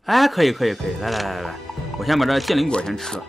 哎，可以可以可以，来来来来来，我先把这剑灵果先吃了，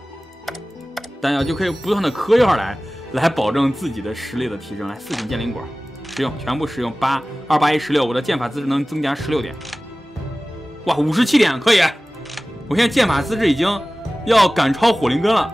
丹药就可以不断的嗑药来，来保证自己的实力的提升。来，四品剑灵果。使用，全部使用。八二八一十六，我的剑法资质能增加十六点。哇，五十七点可以。我现在剑法资质已经要赶超火灵根了。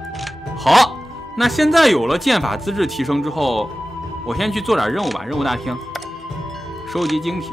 好，那现在有了剑法资质提升之后，我先去做点任务吧。任务大厅，收集精铁。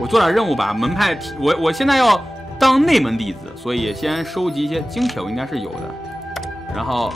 我做点任务吧。门派我，我现在要当内门弟子，所以先收集一些精铁，我应该是有的。然后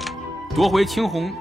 夺回青红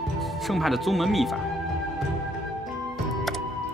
圣派的宗门秘法。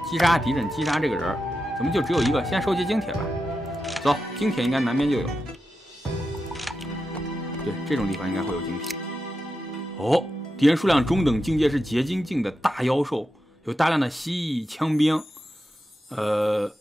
击杀敌人，击杀这个人怎么就只有一个？先收集精铁吧。走，精铁应该南边就有。对，这种地方应该会有精铁。哦，敌人数量中等，境界是结晶境的大妖兽，有大量的蜥蜴枪兵。呃，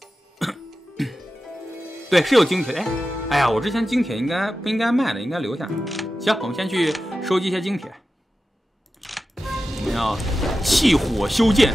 对，是有精铁。哎，哎呀，我之前精铁应该不应该卖的，应该留下。行，我们先去收集一些精铁。我们要气火修剑，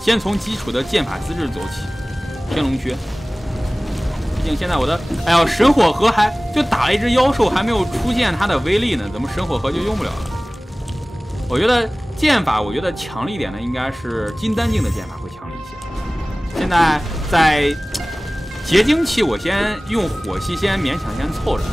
先从基础的剑法资质走起。天龙靴。现在我的，哎呀，神火核还就打了一只妖兽，还没有出现它的威力呢，怎么神火核就用不了了？我觉得剑法，我觉得强力一点的应该是金丹境的剑法会强一些。现在在结晶器，我先用火系先勉强先凑着，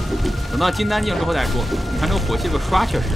等到金丹境之后再说。你看这个火系这个刷确实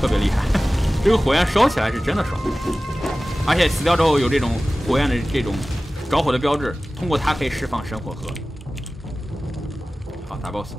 特别厉害，这个火焰烧起来是真的爽，而且死掉之后有这种火焰的这种着火的标志，通过它可以释放神火核。好，打 boss。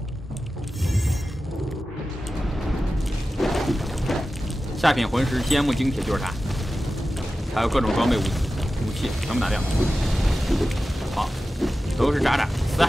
下品魂石、尖木精铁就是它，还有各种装备武武器，全部打掉。好，都是渣渣，死！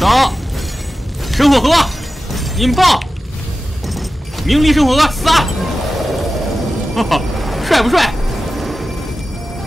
走，生火核，引爆！明离生火核，死！哈哈，帅不帅？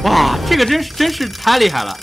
哇，这个真是真是太厉害了！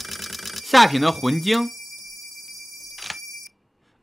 下品的魂晶。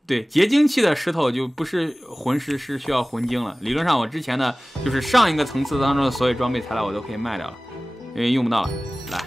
对结晶器的石头就不是魂石，是需要魂晶了。理论上，我之前的就是上一个层次当中的所有装备材料我都可以卖掉了，因为用不到了。来，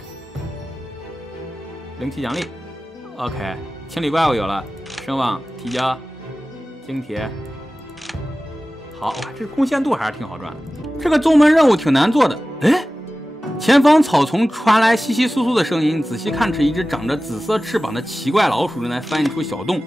灵气奖励，OK，清理怪物有了，声望提交，精铁，好哇，这贡献度还是挺好赚的。这个宗门任务挺难做的。哎，前方草丛传来窸窸窣窣的声音，仔细看，是一只长着紫色翅膀的奇怪老鼠正在翻译出小洞。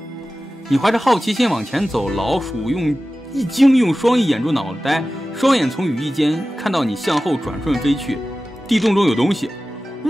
你怀着好奇心往前走，老鼠用一惊，用双翼掩住脑袋，双眼从羽翼间看到你，向后转瞬飞去。地洞中有东西，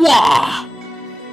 哇，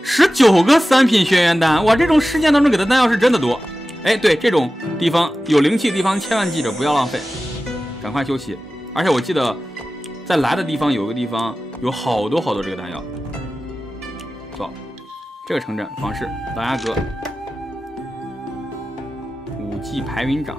十九个三品轩辕丹，哇，这种事件当中给的丹药是真的多。哎，对，这种地方有灵气的地方，千万记着不要浪费，赶快休息。而且我记得在来的地方有个地方有好多好多这个丹药。走，这个城镇房室，老鸭哥。祭排云掌，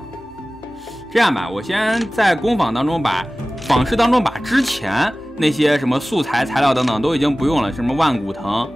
这样吧，我先在工坊当中把坊市当中把之前那些什么素材材料等等都已经不用了，什么万古藤，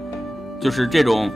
就是这种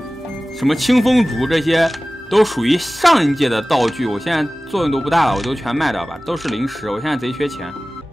什么清风竹，这些都属于上一届的道具，我现在作用都不大了，我都全卖掉吧，都是零食，我现在贼缺钱，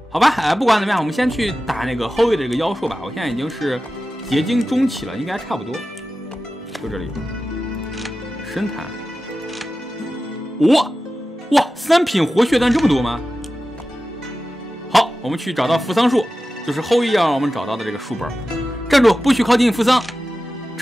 好吧，哎，不管怎么样，我们先去打那个后羿的这个妖兽吧，我现在已经是结晶中期了，应该差不多，就这里，深潭。哇哇，三品活血丹这么多吗？好，我们去找到扶桑树，就是后羿要让我们找到的这个树本。站住，不许靠近扶桑。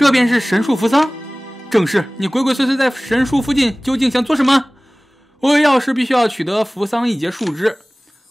这便是神树扶桑。正是，你鬼鬼祟祟在神树附近，究竟想做什么？我有要事，必须要取得扶桑一截树枝。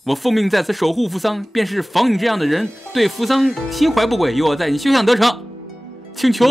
我奉命在此守护扶桑，便是防你这样的人对扶桑心怀不轨。有我在，你休想得逞。请求。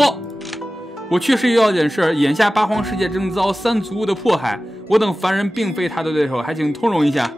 我确实有要点事儿，眼下八荒世界正遭三足的迫害，我等凡人并非他的对手，还请通融一下。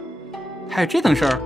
还有这等事儿？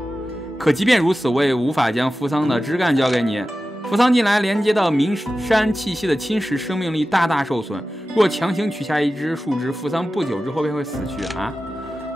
可即便如此，我也无法将扶桑的枝干交给你。扶桑近来连接到名山气息的侵蚀，生命力大大受损。若强行取下一只树枝，扶桑不久之后便会死去啊！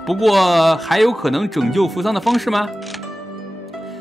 不过还有可能拯救扶桑的方式吗？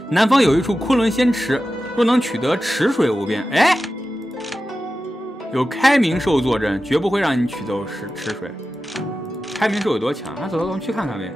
南方有一处昆仑仙池，若能取得池水无边。哎。有开明兽坐镇，绝不会让你取走池池水。开明兽有多强？那走走，我们去看看呗。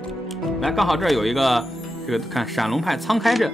来，刚好这儿有一个这个，看闪龙派苍开镇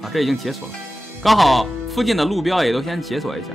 啊，这已经解锁了。刚好附近的路标也都先解锁一下，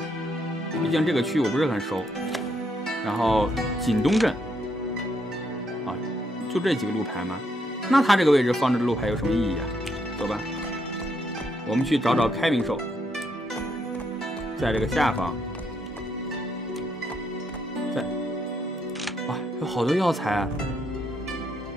毕竟这个区域我不是很熟。然后锦东镇啊，就这几个路牌吗？那他这个位置放着路牌有什么意义啊？走吧。我们去找找开明兽，在这个下方，在，哇，有好多药材啊！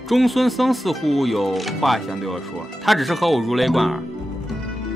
中孙僧似乎有话想对我说，他只是和我如雷贯耳。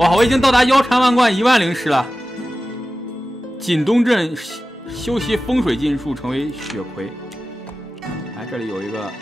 哇，我已经到达腰缠万贯一万灵石了。锦东镇修习风水禁术，成为血魁。哎，这里有一个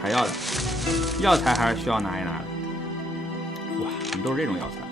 采药的，药材还是需要拿一拿的。哇，怎么都是这种药材？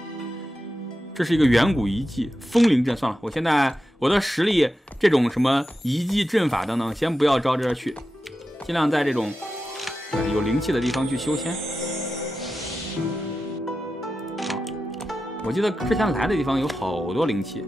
这是一个远古遗迹，风灵阵。算了，我现在我的实力，这种什么遗迹阵法等等，先不要招这去，尽量在这种。有灵气的地方去修仙。我记得之前来的地方有好多灵气，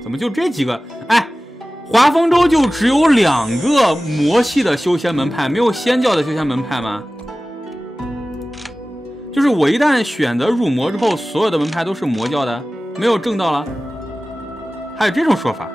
怎么就这几个？哎，华丰州就只有两个魔系的修仙门派，没有仙教的修仙门派吗？就是我一旦选择入魔之后，所有的门派都是魔教的，没有正道了？还有这种说法？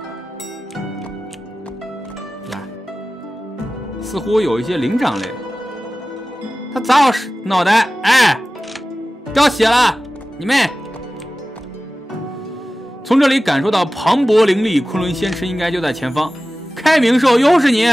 来似乎有一些灵长类，他砸我脑袋，哎，掉血了，你妹！从这里感受到磅礴灵力，昆仑仙池应该就在前方。开明兽，又是你！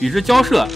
与之交涉，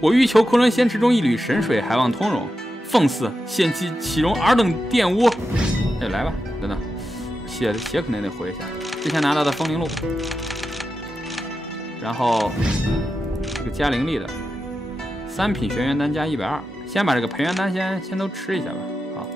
我欲求昆仑仙池中一缕神水，还望通融。奉祀献祭岂容尔等玷污？那就来吧，等等，血血肯定得回一下。之前拿到的风铃鹿。然后这个加灵力的三品玄元丹加一百二，先把这个培元丹先先都吃一下吧。好，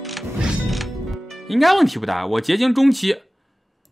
应该问题不大。我结晶中期，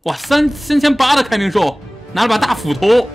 哇，三三千八的开明兽，拿了把大斧头。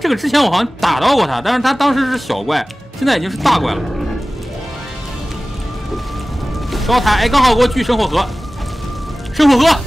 这个之前我好像打到过他，但是他当时是小怪，现在已经是大怪了。烧他！哎，刚好给我聚生火核，生火核，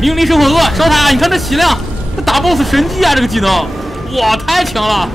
明灵神火核，烧他！你看这血量，这打 BOSS 神技啊，这个技能。哇，太强了！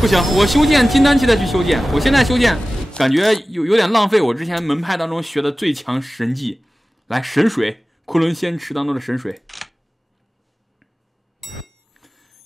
不行，我修建金丹期再去修建。我现在修建，感觉有有点浪费我之前门派当中学的最强神技。来，神水，昆仑仙池当中的神水。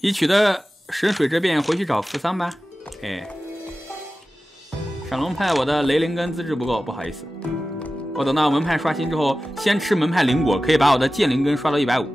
已取得神水之便，回去找扶桑吧。哎，闪龙派我的雷灵根资质不够，不好意思。我等到门派刷新之后，先吃门派灵果，可以把我的剑灵根刷到一百五。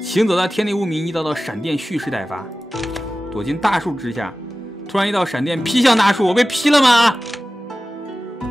行走在天地无名，一道道闪电蓄势待发。躲进大树之下，突然一道闪电劈向大树，我被劈了吗？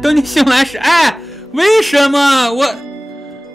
等你醒来时，哎，为什么我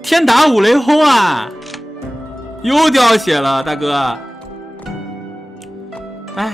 天打五雷轰啊？又掉血了，大哥。哎，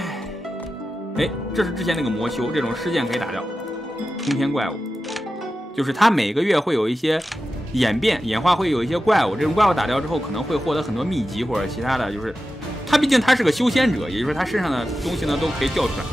哎，这是之前那个魔修，这种事件可以打掉。通天怪物，就是它每个月会有一些。演变演化会有一些怪物，这种怪物打掉之后可能会获得很多秘籍或者其他的，就是他毕竟他是个修仙者，也就是说他身上的东西呢都可以调出来，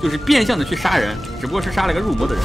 就是变相的去杀人，只不过是杀了一个入魔的人。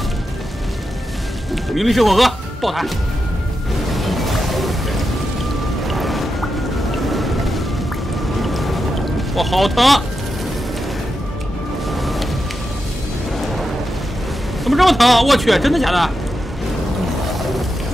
名利生火核爆他！哇，好疼！怎么这么疼？我去，真的假的？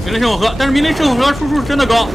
明灵神火核，但是明灵神火核输出是真的高。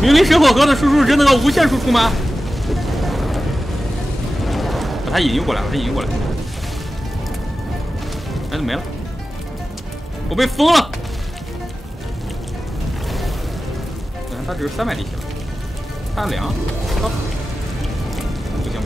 明灵神火哥的输出真的要，无限输出吗？把他引诱过来，把他引诱过来。哎，怎么没了？我被封了。看他只有三百力气了，他凉。不行。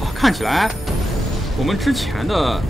啊，看起来我们之前的。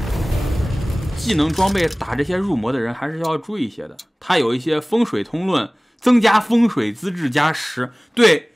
技能装备打这些入魔的人还是要注意一些的。他有一些风水通论，增加风水资质加十。对，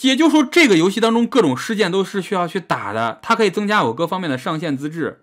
也就是说这个游戏当中各种事件都是需要去打的。它可以增加我各方面的上限资质。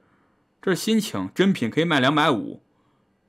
这是心情真品，可以卖两百五。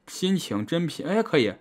心情真品，哎，可以，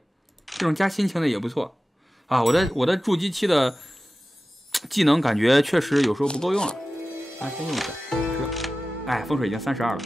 这种加心情的也不错啊。我的我的筑基期的技能感觉确实有时候不够用了，啊，先用一下。是，哎，风水已经三十二了。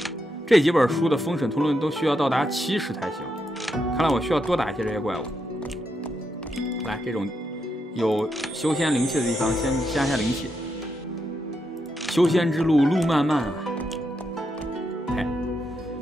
这几本书的封神通论都需要到达七十才行，看来我需要多打一些这些怪物。来，这种有修仙灵气的地方，先加一下灵气。修仙之路路漫漫啊！哎，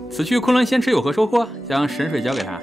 此去昆仑仙池有何收获？将神水交给他，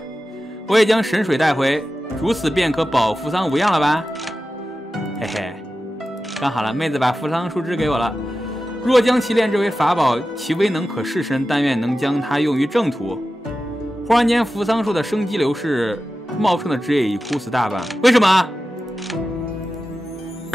我也将神水带回，如此便可保扶桑无恙了吧？嘿嘿，刚好了，妹子把扶桑树枝给我了。若将其炼制为法宝，其威能可弑神，但愿能将它用于正途。忽然间，扶桑树的生机流逝，茂盛的枝叶已枯死大半。为什么？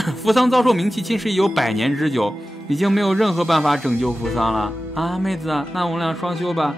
扶桑遭受冥气侵蚀已有百年之久，已经没有任何办法拯救扶桑了啊！妹子，那我们俩双修吧。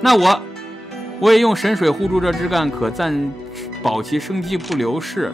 那我，我也用神水护住这枝干，可暂保其生机不流逝。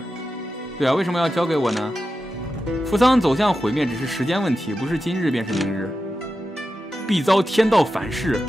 对啊，为什么要交给我呢？扶桑走向毁灭只是时间问题，不是今日便是明日，必遭天道反噬。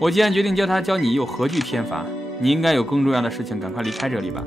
我既然决定教他教你，又何惧天罚？你应该有更重要的事情，赶快离开这里吧。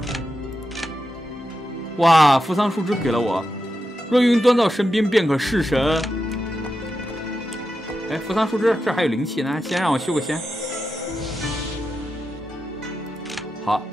哇，扶桑树枝给了我，若云端到身边，便可弑神。哎，扶桑树枝，这还有灵气，那先让我修个仙。好，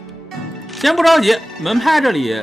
先不着急，门派这里。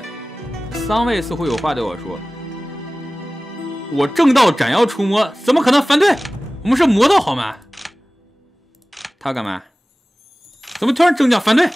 桑卫似乎有话对我说：“我正道斩妖除魔，怎么可能反对？我们是魔道，好吗？”他干嘛？怎么突然正教反对？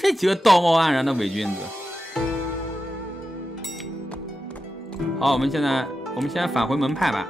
这几个道貌岸然的伪君子。好，我们现在我们先返回门派吧。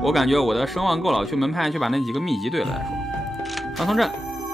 我感觉我的声望够了，去门派去把那几个秘籍对了再说。传送阵，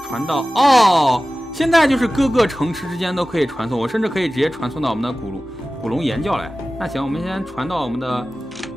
传到哦。现在就是各个城池之间都可以传送，我甚至可以直接传送到我们的古龙古龙岩教来。那行，我们先传到我们的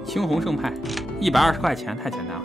青红圣派，一百二十块钱太简单了。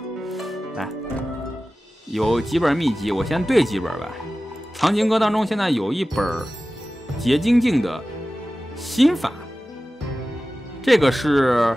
来，有几本秘籍，我先对几本吧。藏经阁当中现在有一本结晶镜的心法，这个是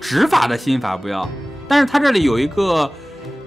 指法的心法，不要。但是它这里有一个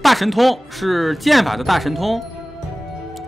大神通，是剑法的大神通。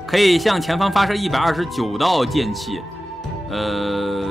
可以向前方发射一百二十九道剑气，呃，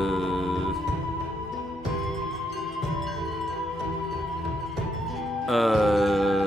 呃，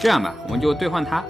这样吧，我们就兑换它，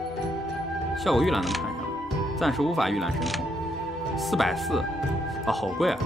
效果预览能看上，暂时无法预览神通，四百四，啊，好贵啊！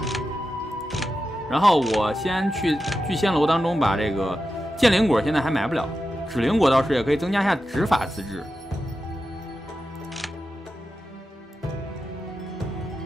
然后我先去聚仙楼当中把这个剑灵果，现在还买不了。指灵果倒是也可以增加一下指法资质。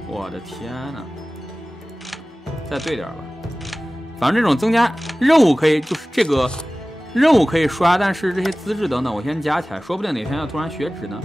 我的天呐，再兑点吧。反正这种增加任务可以，就是这个任务可以刷，但是这些资质等等，我先加起来，说不定哪天要突然学指呢。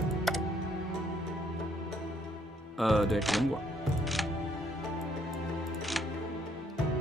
呃，对，指灵果。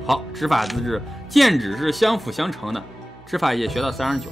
好，执法资质，剑指是相辅相成的，执法也学到三十九。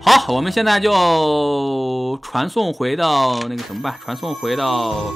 好，我们现在就传送回到那个什么吧，传送回到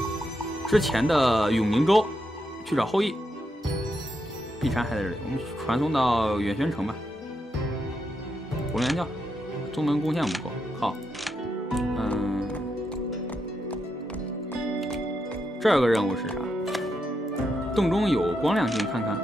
之前的永宁州去找后羿。碧蝉还在这里，我们传送到远宣城吧。红莲教，宗门贡献不够。好，嗯，这个任务是啥？洞中有光亮，进看看。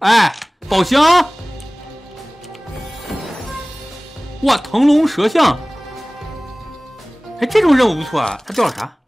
哎，宝箱。哇，腾龙蛇像，哎，这种任务不错啊！他掉了啥？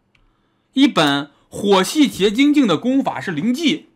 一本火系结晶镜的功法是灵技，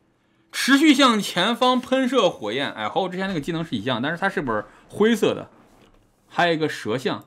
持续向前方喷射火焰。哎，和我之前那个技能是一样，但是它是本灰色的。还有一个蛇像。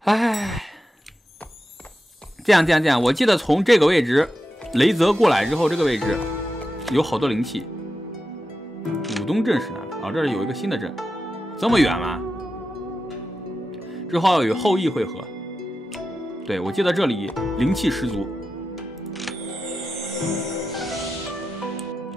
哎，这样这样这样，我记得从这个位置，雷泽过来之后，这个位置有好多灵气。武东镇是哪里？啊，这里有一个新的镇。这么远吗？之后要与后羿会合。对，我记得这里灵气十足，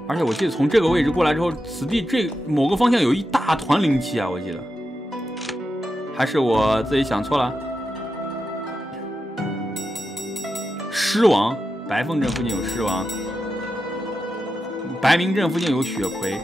而且我记得从这个位置过来之后，此地这某个方向有一大团灵气啊！我记得，还是我自己想错了？狮王，白凤镇附近有狮王，白明镇附近有雪葵。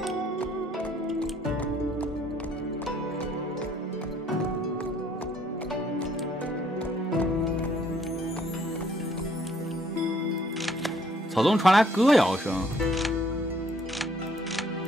草丛传来歌谣声，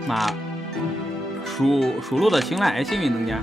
马属属鹿的青睐，幸运增加。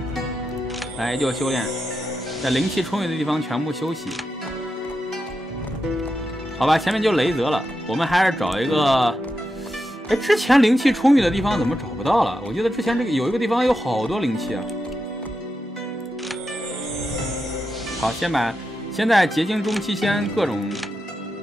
来就修炼，在灵气充裕的地方全部休息。好吧，前面就雷泽了，我们还是找一个。哎，之前灵气充裕的地方怎么找不到了？我记得之前这个有一个地方有好多灵气啊。好，先把先在结晶中期先各种。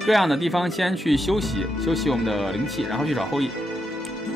各样的地方先去休息休息我们的灵气，然后去找后羿。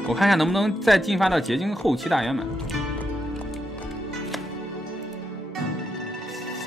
我看一下能不能再进发到结晶后期大圆满。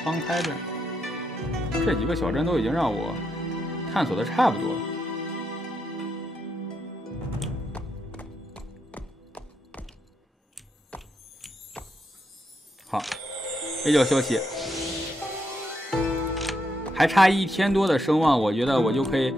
苍开镇，这几个小镇都已经让我探索的差不多了。好，这就休息。还差一天多的声望，我觉得我就可以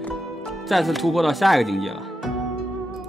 再次突破到下一个境界了。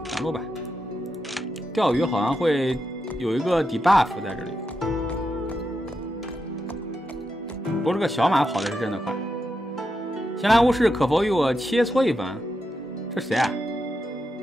上路吧。钓鱼好像会有一个 debuff 在这里。不过这个小马跑的是真的快。闲来无事，可否与我切磋一番？这谁啊？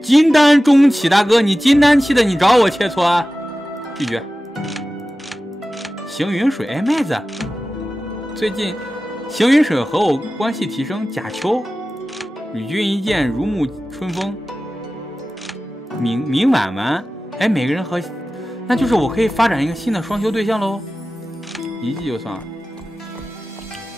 金丹中期大哥，你金丹期的，你找我切磋？啊？拒绝。行云水，哎，妹子，最近。行云水和我关系提升，贾秋，与君一见如沐春风。明明婉婉，哎，每个人和，那就是我可以发展一个新的双修对象喽。一记就算了。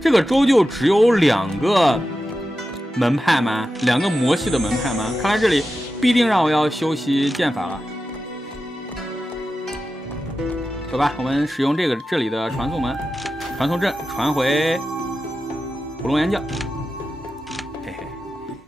这个州就只有两个门派吗？两个魔系的门派吗？看来这里必定让我要修习剑法了。走吧，我们使用这个这里的传送门。传送阵传回普龙岩教，嘿嘿，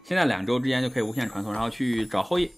现在两周之间就可以无限传送，然后去找后羿。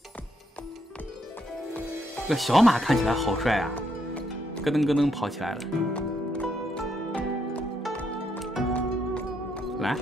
这小马看起来好帅啊，咯噔咯噔跑起来了。来，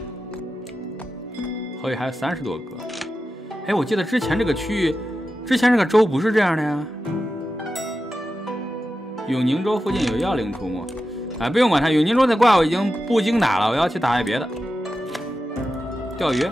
后羿还有三十多个。哎，我记得之前这个区域，之前这个州不是这样的呀。永宁州附近有妖灵出没。哎，不用管它，永宁州的怪我已经不精打了，我要去打一别的。钓鱼，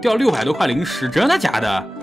钓六百多块灵石，真的假的？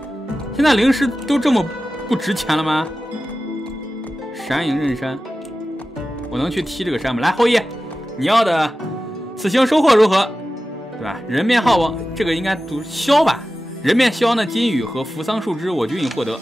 现在灵石都这么不值钱了吗？闪影刃山，我能去踢这个山吗？来，后羿，你要的此行收获如何？对吧？人面号王，这个应该读枭吧？人面枭的金羽和扶桑树枝，我均已获得。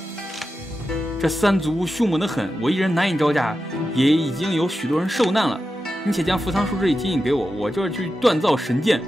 这三足凶猛的很，我一人难以招架，也已经有许多人受难了。你且将扶桑树枝一金银给我，我就要去锻造神剑。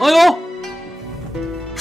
哎呦！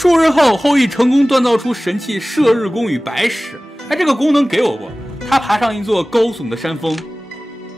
数日后，后羿成功锻造出神器射日弓与白矢。哎，这个功能给我不？他爬上一座高耸的山峰。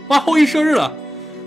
哇，后羿射日了！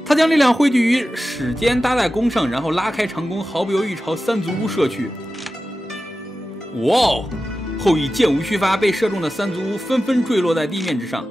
他将力量汇聚于矢尖，搭在弓上，然后拉开长弓，毫不犹豫朝三足乌射去。哇哦！后羿箭无虚发，被射中的三足乌纷纷坠落在地面之上。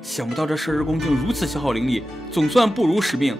想不到这射日弓竟如此消耗灵力，总算不辱使命。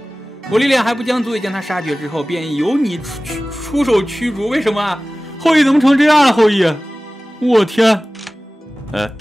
我力量还不将足以将他杀绝，之后便由你出出手驱逐。为什么啊？后羿怎么成这样了？后羿，我天！呃，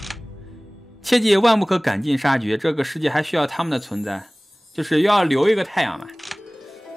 切记万不可赶尽杀绝，这个世界还需要他们的存在，就是要留一个太阳嘛。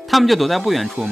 他们就躲在不远处，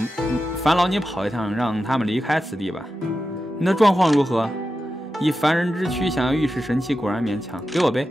烦劳你跑一趟，让他们离开此地吧。你的状况如何？以凡人之躯想要御使神器，果然勉强。给我呗，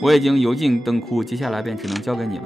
我已经油尽灯枯，接下来便只能交给你了。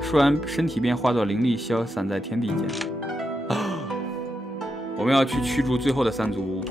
说完，身体便化作灵力，消散在天地间。我们要去驱逐最后的三足乌，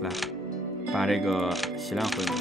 来，把这个血量回来。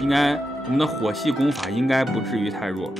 应该我们的火系功法应该不至于太弱，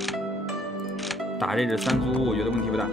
打这只三足乌，我觉得问题不大。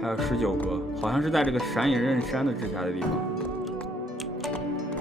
还有十九个，好像是在这个闪影刃山的之下的地方。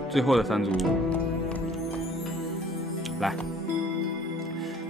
最后的三足乌，来，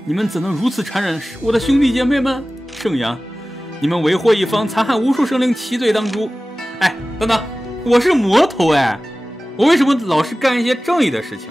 你们怎能如此残忍？我的兄弟姐妹们，圣阳，你们为祸一方，残害无数生灵，其罪当诛。哎，等等，我是魔头哎，我为什么老是干一些正义的事情？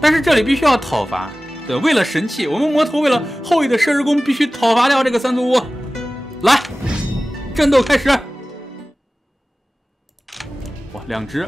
但是这里必须要讨伐，对，为了神器，我们魔头为了后羿的射日弓，必须讨伐掉这个三足乌。来。战斗开始！哇，两只，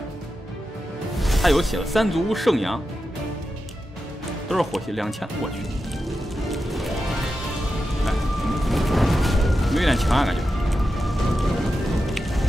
他有写了三足乌圣阳，都是火系，两千，我去，有点强啊，感觉。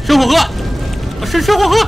生火河，生生火河，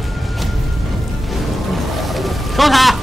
烧塔！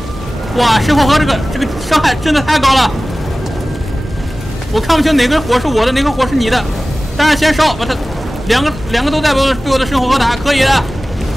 哇，生火河这个这个伤害真的太高了，我看不清哪根火是我的，哪根火是你的，当然先烧，把它。两个两个都在被我被我的生火河打，可以的，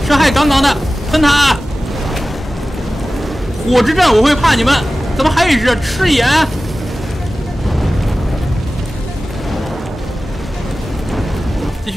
伤害杠杠的，喷他！火之阵我会怕你们，怎么还有一只赤眼？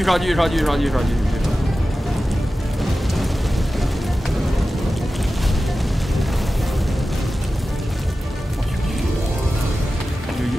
续烧，继续烧，继续烧，继续烧，继续继续烧。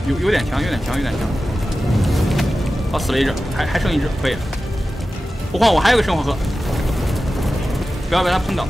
有有有点强，有点强，有点强。哦，死了一只，还还剩一只，可以。不慌，我还有个生火盒，不要被他喷到。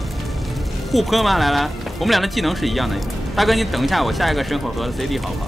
互喷吗？来来，我们俩的技能是一样的。大哥，你等一下，我下一个生火盒的 CD 好不好？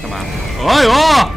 干嘛？哎呦！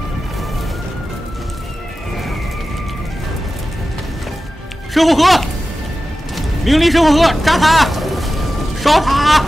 生火盒，明离生火盒，炸他，烧塔，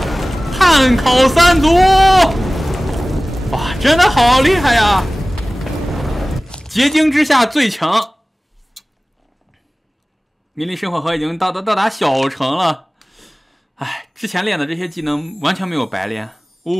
炭烤三族！哇，真的好厉害呀！结晶之下最强，明离生火盒已经到达到达小城了。哎，之前练的这些技能完全没有白练哦。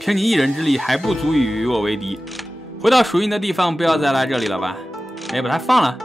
凭你一人之力还不足以与我为敌。回到属于你的地方，不要再来这里了吧？哎，把他放了。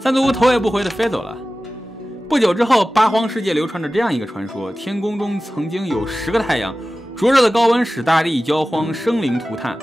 三足乌头也不回的飞走了。不久之后，八荒世界流传着这样一个传说：天空中曾经有十个太阳，灼热的高温使大地焦荒，生灵涂炭。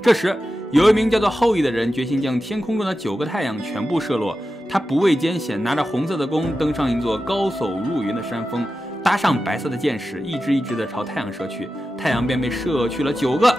这时，有一名叫做后羿的人决心将天空中的九个太阳全部射落。他不畏艰险，拿着红色的弓，登上一座高耸入云的山峰，搭上白色的箭矢，一支一支的朝太阳射去，太阳便被射去了九个。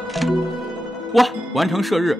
哇！完成射日。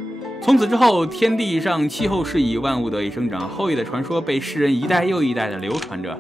从此之后，天地上气候适宜，万物得以生长。后羿的传说被世人一代又一代的流传着。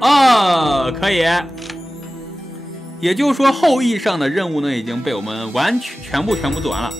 哦，可以。也就是说，后羿上的任务呢，已经被我们完全全部全部做完了。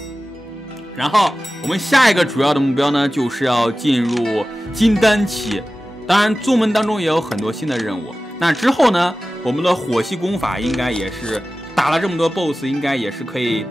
然后我们下一个主要的目标呢，就是要进入金丹期。当然，宗门当中也有很多新的任务。那之后呢，我们的火系功法应该也是打了这么多 BOSS，应该也是可以。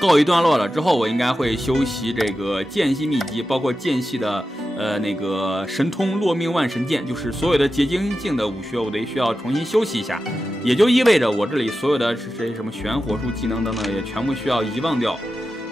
告一段落了之后，我应该会修习这个剑系秘籍，包括剑系的呃那个神通落命万神剑，就是所有的结晶境的武学，我得需要重新修习一下，也就意味着我这里所有的这些什么玄火术技能等等，也全部需要遗忘掉。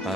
呃，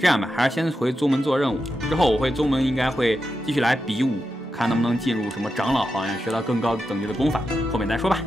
这样吧，还是先回宗门做任务，之后我会宗门应该会继续来比武，看能不能进入什么长老行业，学到更高等级的功法，后面再说吧。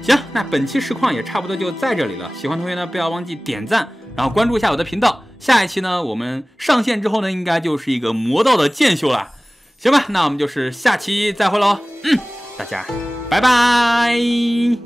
行，那本期实况也差不多就在这里了，喜欢同学呢不要忘记点赞。然后关注一下我的频道，下一期呢，我们上线之后呢，应该就是一个魔道的剑修了，行吧？那我们就是下期再会喽，嗯，大家拜拜。